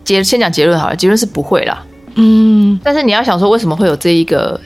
结先讲结论好了，结论是不会啦。嗯，但是你要想说，为什么会有这一个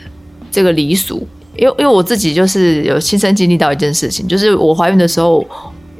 这个习俗？因为因为我自己就是有亲身经历到一件事情，就是我怀孕的时候，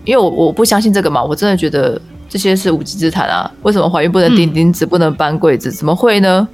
因为我我不相信这个嘛，我真的觉得这些是无稽之谈啊。为什么怀孕不能钉钉子，嗯、不能搬柜子？怎么会呢？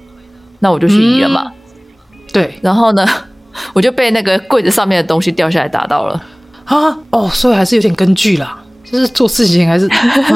那我就去医院嘛。嗯、对，然后呢，我就被那个柜子上面的东西掉下来打到了啊！哦，所以还是有点根据啦。就是做事情还是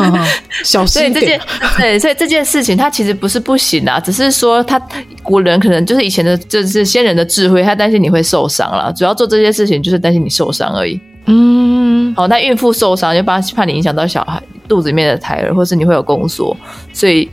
小心点。对，所以这件事情它其实不是不行啊，只是说他古人可能就是以前的，就是先人的智慧，他担心你会受伤啦。主要做这些事情就是担心你受伤而已。嗯，好，那孕妇受伤就怕怕你影响到小孩肚子里面的胎儿，或是你会有宫缩，所以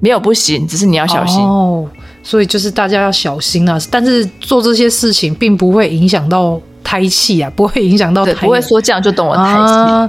没有不行，只是你要小心哦。所以就是大家要小心啊，但是做这些事情并不会影响到。胎气啊，不会影响到胎，不会说这样就懂了胎气。啊、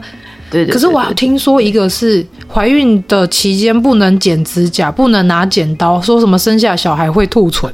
对，对，对，对，可是我还听说一个是怀孕的期间不能剪指甲，不能拿剪刀，说什么生下小孩会吐唇。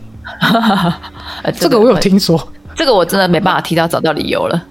这个我有听说，这个我真的没办法替他找到理由了。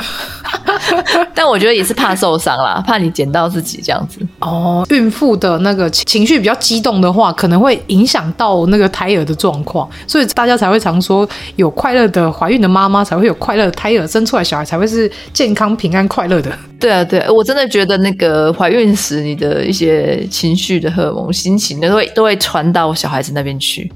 但我觉得也是怕受伤啦，怕你剪到自己这样子。哦，孕妇的那个情绪比较激动的话，可能会影响到那个胎儿的状况，所以大家才会常说，有快乐的怀孕的妈妈才会有快乐的胎儿，生出来小孩才会是健康、平安、快乐的。对啊，对，我真的觉得那个怀孕时你的一些情绪的荷尔蒙、心情都会都会传到小孩子那边去。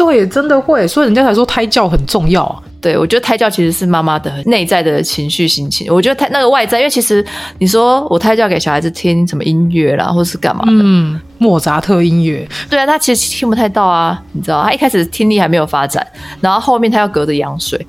对，真的会，所以人家才说胎教很重要啊。对，我觉得胎教其实是妈妈的内在的情绪心情。我觉得胎那个外在，因为其实你说我胎教给小孩子听什么音乐啦，或是干嘛的？嗯，莫扎特音乐。对啊，他其实听不太到啊，你知道，他一开始听力还没有发展，然后后面他要隔着羊水，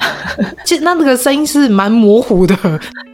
其实那那个声音是蛮模糊的。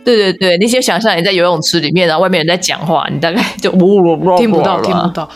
对 对对，你先想象你在游泳池里面，然后外面人在讲话，你大概就听不到，听不到。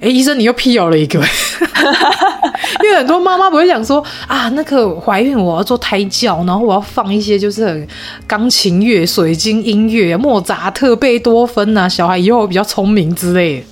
哎，医生，你又辟谣了一个。因为很多妈妈不会想说啊，那个怀孕我要做胎教，然后我要放一些就是很钢琴乐、水晶音乐、莫扎特、贝多芬啊，小孩以后比较聪明之类的。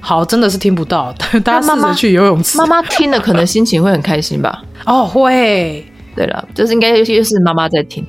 好，真的是听不到，大家试着去游泳池。妈妈听了可能心情会很开心吧？哦，会。对了，就是应该尤其是妈妈在听。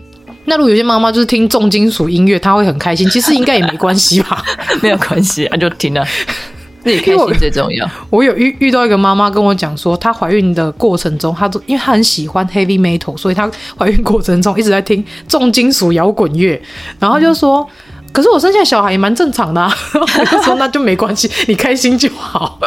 那如果有些妈妈就是听重金属音乐，她会很开心，其实应该也没关系吧？没有关系啊，就听了。自己开心最重要。我，我有遇遇到一个妈妈跟我讲说，她怀孕的过程中，她都因为她很喜欢 heavy metal，所以她怀孕过程中一直在听重金属摇滚乐，然后就说：“嗯、可是我生下小孩也蛮正常的、啊。”我就说：“那就没关系，你开心就好。”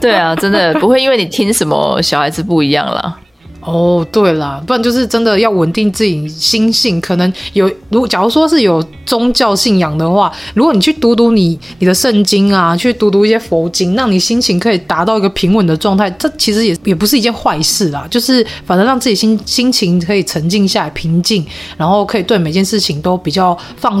对啊，真的不会因为你听什么小孩子不一样了。哦，对啦，不然就是真的要稳定自己心性。可能有，如假如说是有宗教信仰的话，如果你去读读你你的圣经啊，去读读一些佛经，让你心情可以达到一个平稳的状态，这其实也也不是一件坏事啦。就是反正让自己心心情可以沉静下来，平静，然后可以对每件事情都比较放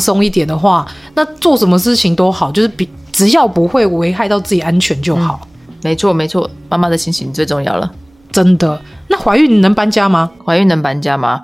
松一点的话，那做什么事情都好，就是比只要不会危害到自己安全就好。嗯，没错，没错，妈妈的心情最重要了。真的？那怀孕能搬家吗？怀孕能搬家吗？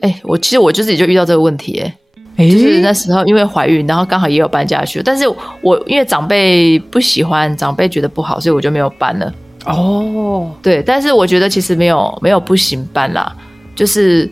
哎、欸，我其实我就自己就遇到这个问题、欸，哎，就是那时候因为怀孕，然后刚好也有搬家去，但是我因为长辈不喜欢，长辈觉得不好，所以我就没有搬了。哦，对，但是我觉得其实没有没有不行搬啦，就是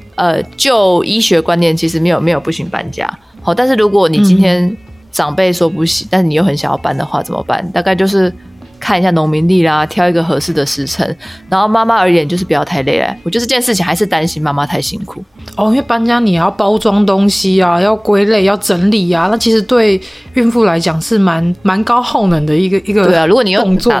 呃，就医学观念其实没有没有不行搬家。好，但是如果你今天长辈说不行，嗯、但是你又很想要搬的话，怎么办？大概就是。看一下农民历啦，挑一个合适的时辰。然后妈妈而言就是不要太累了。我觉得这件事情还是担心妈妈太辛苦哦，因为搬家你要包装东西啊，要归类，要整理啊。那其实对孕妇来讲是蛮蛮高耗能的一个一个。对啊，如果你又拿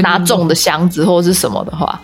拿重的箱子或者是什么的话，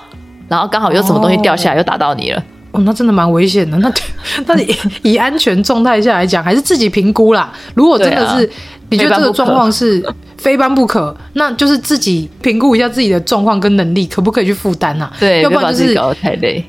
然后刚好有什么东西掉下来又打到你了，哦，那真的蛮危险的。那 那你以安全状态下来讲，还是自己评估啦。如果真的是。你觉得这个状况是非搬不可，那就是自己评估一下自己的状况跟能力，可不可以去负担啊？对，要不然就是搞得太累。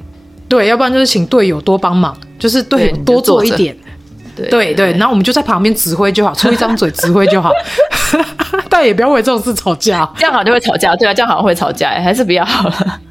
对，要不然就是请队友多帮忙，就是队友多做一点。对对，对，然后我们就在旁边指挥就好，出一张嘴指挥就好。但也不要为这种事吵架，这样好像就会吵架。对啊，这样好像会吵架，还是不要好了。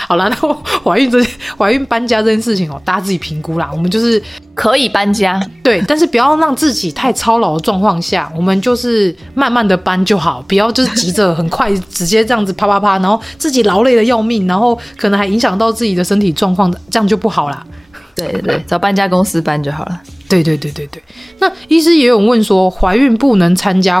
好了，那怀孕这怀孕搬家这件事情哦，大家自己评估啦。我们就是可以搬家，对，但是不要让自己太操劳的状况下，我们就是慢慢的搬就好，不要就是急着很快直接这样子啪啪啪，然后自己劳累的要命，然后可能还影响到自己的身体状况，这样就不好啦。对对对，找搬家公司搬就好了。对对对对对。那医师也有问说，怀孕不能参加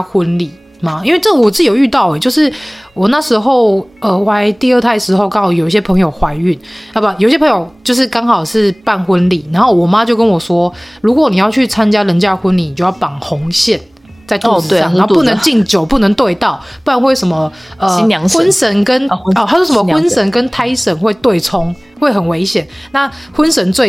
婚礼吗？因为这我自己有遇到诶、欸，就是我那时候呃怀第二胎时候，刚好有一些朋友怀孕，啊不，有些朋友就是刚好是办婚礼，然后我妈就跟我说，如果你要去参加人家婚礼，你就要绑红线。在肚子上，哦、然后不能敬酒，不能对到，不然会什么呃，新娘婚神跟哦，哦，他说什么婚神跟胎神会对冲，会很危险。那婚神最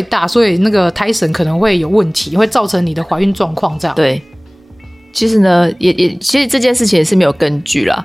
大，所以那个胎神可能会有问题，会造成你的怀孕状况这样。对，其实呢，也也其实这件事情也是没有根据啦。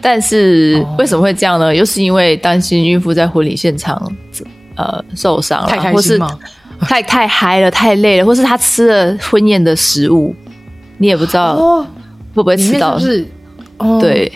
但是为什么会这样呢？又是因为担心孕妇在婚礼现场呃受伤了，太开心吗？太太嗨了，太累了，或是她吃了婚宴的食物。你也不知道会不会吃到，是，是，哦，对，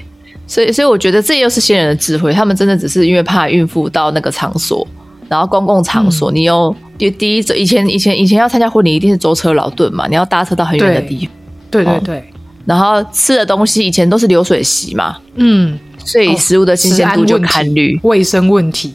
所以所以我觉得这又是先人的智慧，他们真的只是因为怕孕妇到那个场所，然后公共场所，嗯、你又第第一以前以前以前要参加婚礼一定是舟车劳顿嘛，你要搭车到很远的地方，对对对，然后吃的东西以前都是流水席嘛，嗯，所以食物的新鲜度就堪虑，卫生问题，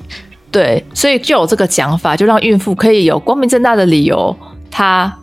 对，所以就有这个讲法，就让孕妇可以有光明正大的理由，她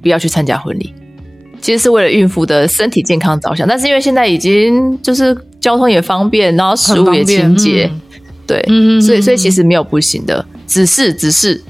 不要去参加婚礼。其实是为了孕妇的身体健康着想，但是因为现在已经就是交通也方便，然后食物也清洁，嗯、对，嗯、所以所以其实没有不行的，只是只是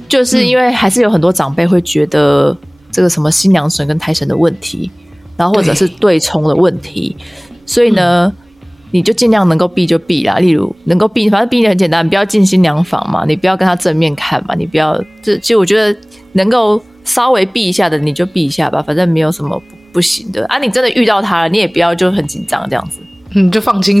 就是因为还是有很多长辈会觉得这个什么新娘神跟胎神的问题，然后或者是对冲的问题，所以呢，嗯、你就尽量能够避就避啦，例如能够避，反正避的很简单，你不要进新娘房嘛，你不要跟他正面看嘛，你不要，这其实我觉得能够。稍微避一下的你就避一下吧，反正没有什么不，不行的啊。你真的遇到他了，你也不要就很紧张这样子，嗯，就放轻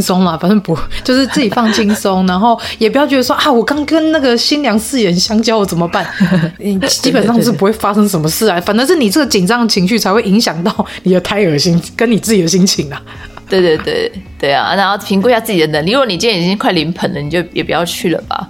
松了，反正不就是自己放轻松，然后也不要觉得说啊，我刚跟那个新娘四眼相交，我怎么办？你基本上是不会发生什么事啊，反正是你这个紧张的情绪才会影响到你的胎儿心跟你自己的心情啊。对对对对啊，然后评估一下自己的能力。如果你今天已经快临盆了，你就也不要去了吧。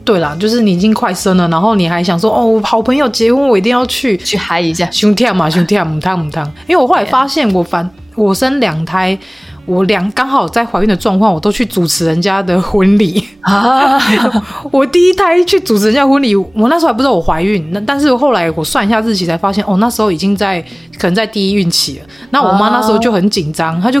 对啦，就是你已经快生了，然后你还想说哦，好朋友结婚，我一定要去去嗨一下，胸跳嘛，胸跳，母汤母汤。因为我后来发现，我反我生两胎，我两刚好在怀孕的状况，我都去主持人家的婚礼啊。我第一胎去主持人家婚礼，我那时候还不知道我怀孕，那但是后来我算一下日期才发现，哦，那时候已经在可能在第一孕期了。那我妈那时候就很紧张，她就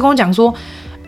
跟我讲说。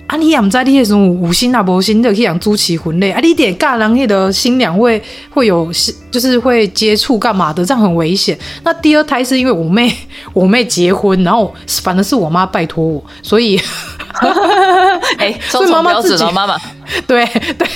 啊，你也不知道你那种有心啊，无心的去养主持婚类啊，你点嫁人那的新娘会会有，就是会接触干嘛的，这样很危险。那第二胎是因为我妹我妹结婚，然后反正是我妈拜托我，所以，哎、欸，所以妈妈自己妈妈对 对。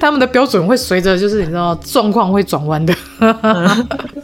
他们的标准会随着，就是你知道状况会转弯的。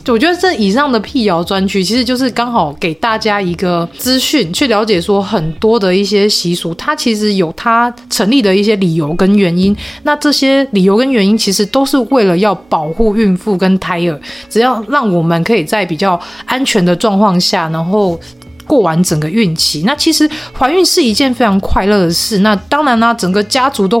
我觉得这以上的辟谣专区，其实就是刚好给大家一个资讯，去了解说很多的一些习俗，它其实有它成立的一些理由跟原因。那这些理由跟原因，其实都是为了要保护孕妇跟胎儿，只要让我们可以在比较安全的状况下，然后。过完整个孕期，那其实怀孕是一件非常快乐的事。那当然呢，整个家族都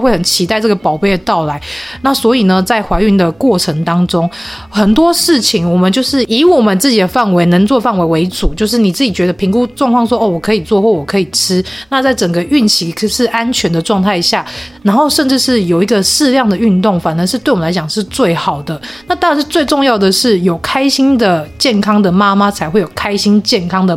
会很期待这个宝贝的到来。那所以呢，在怀孕的过程当中，很多事情我们就是以我们自己的范围能做范围为主，就是你自己觉得评估状况说哦，我可以做或我可以吃。那在整个孕期可是安全的状态下，然后甚至是有一个适量的运动，反而是对我们来讲是最好的。那当然是最重要的是有开心的健康的妈妈才会有开心健康的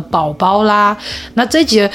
宝宝。啦，那这一集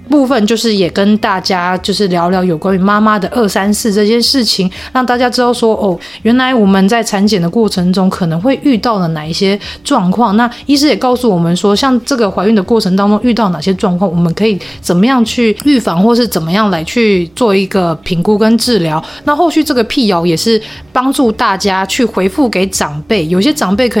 部分就是也跟大家就是聊聊有关于妈妈的二三事这件事情，让大家知道说哦，原来我们在产检的过程中可能会遇到了哪一些状况。那医师也告诉我们说，像这个怀孕的过程当中遇到哪些状况，我们可以怎么样去预防，或是怎么样来去做一个评估跟治疗。那后续这个辟谣也是帮助大家去回复给长辈，有些长辈可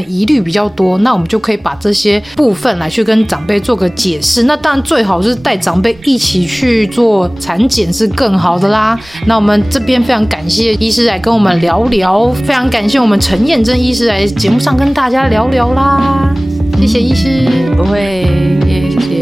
能疑虑比较多，那我们就可以把这些部分来去跟长辈做个解释。那当然最好是带长辈。一起去做产检是更好的啦。那我们这边非常感谢医师来跟我们聊聊，非常感谢我们陈彦真医师来节目上跟大家聊聊啦。谢谢医师，不会。谢谢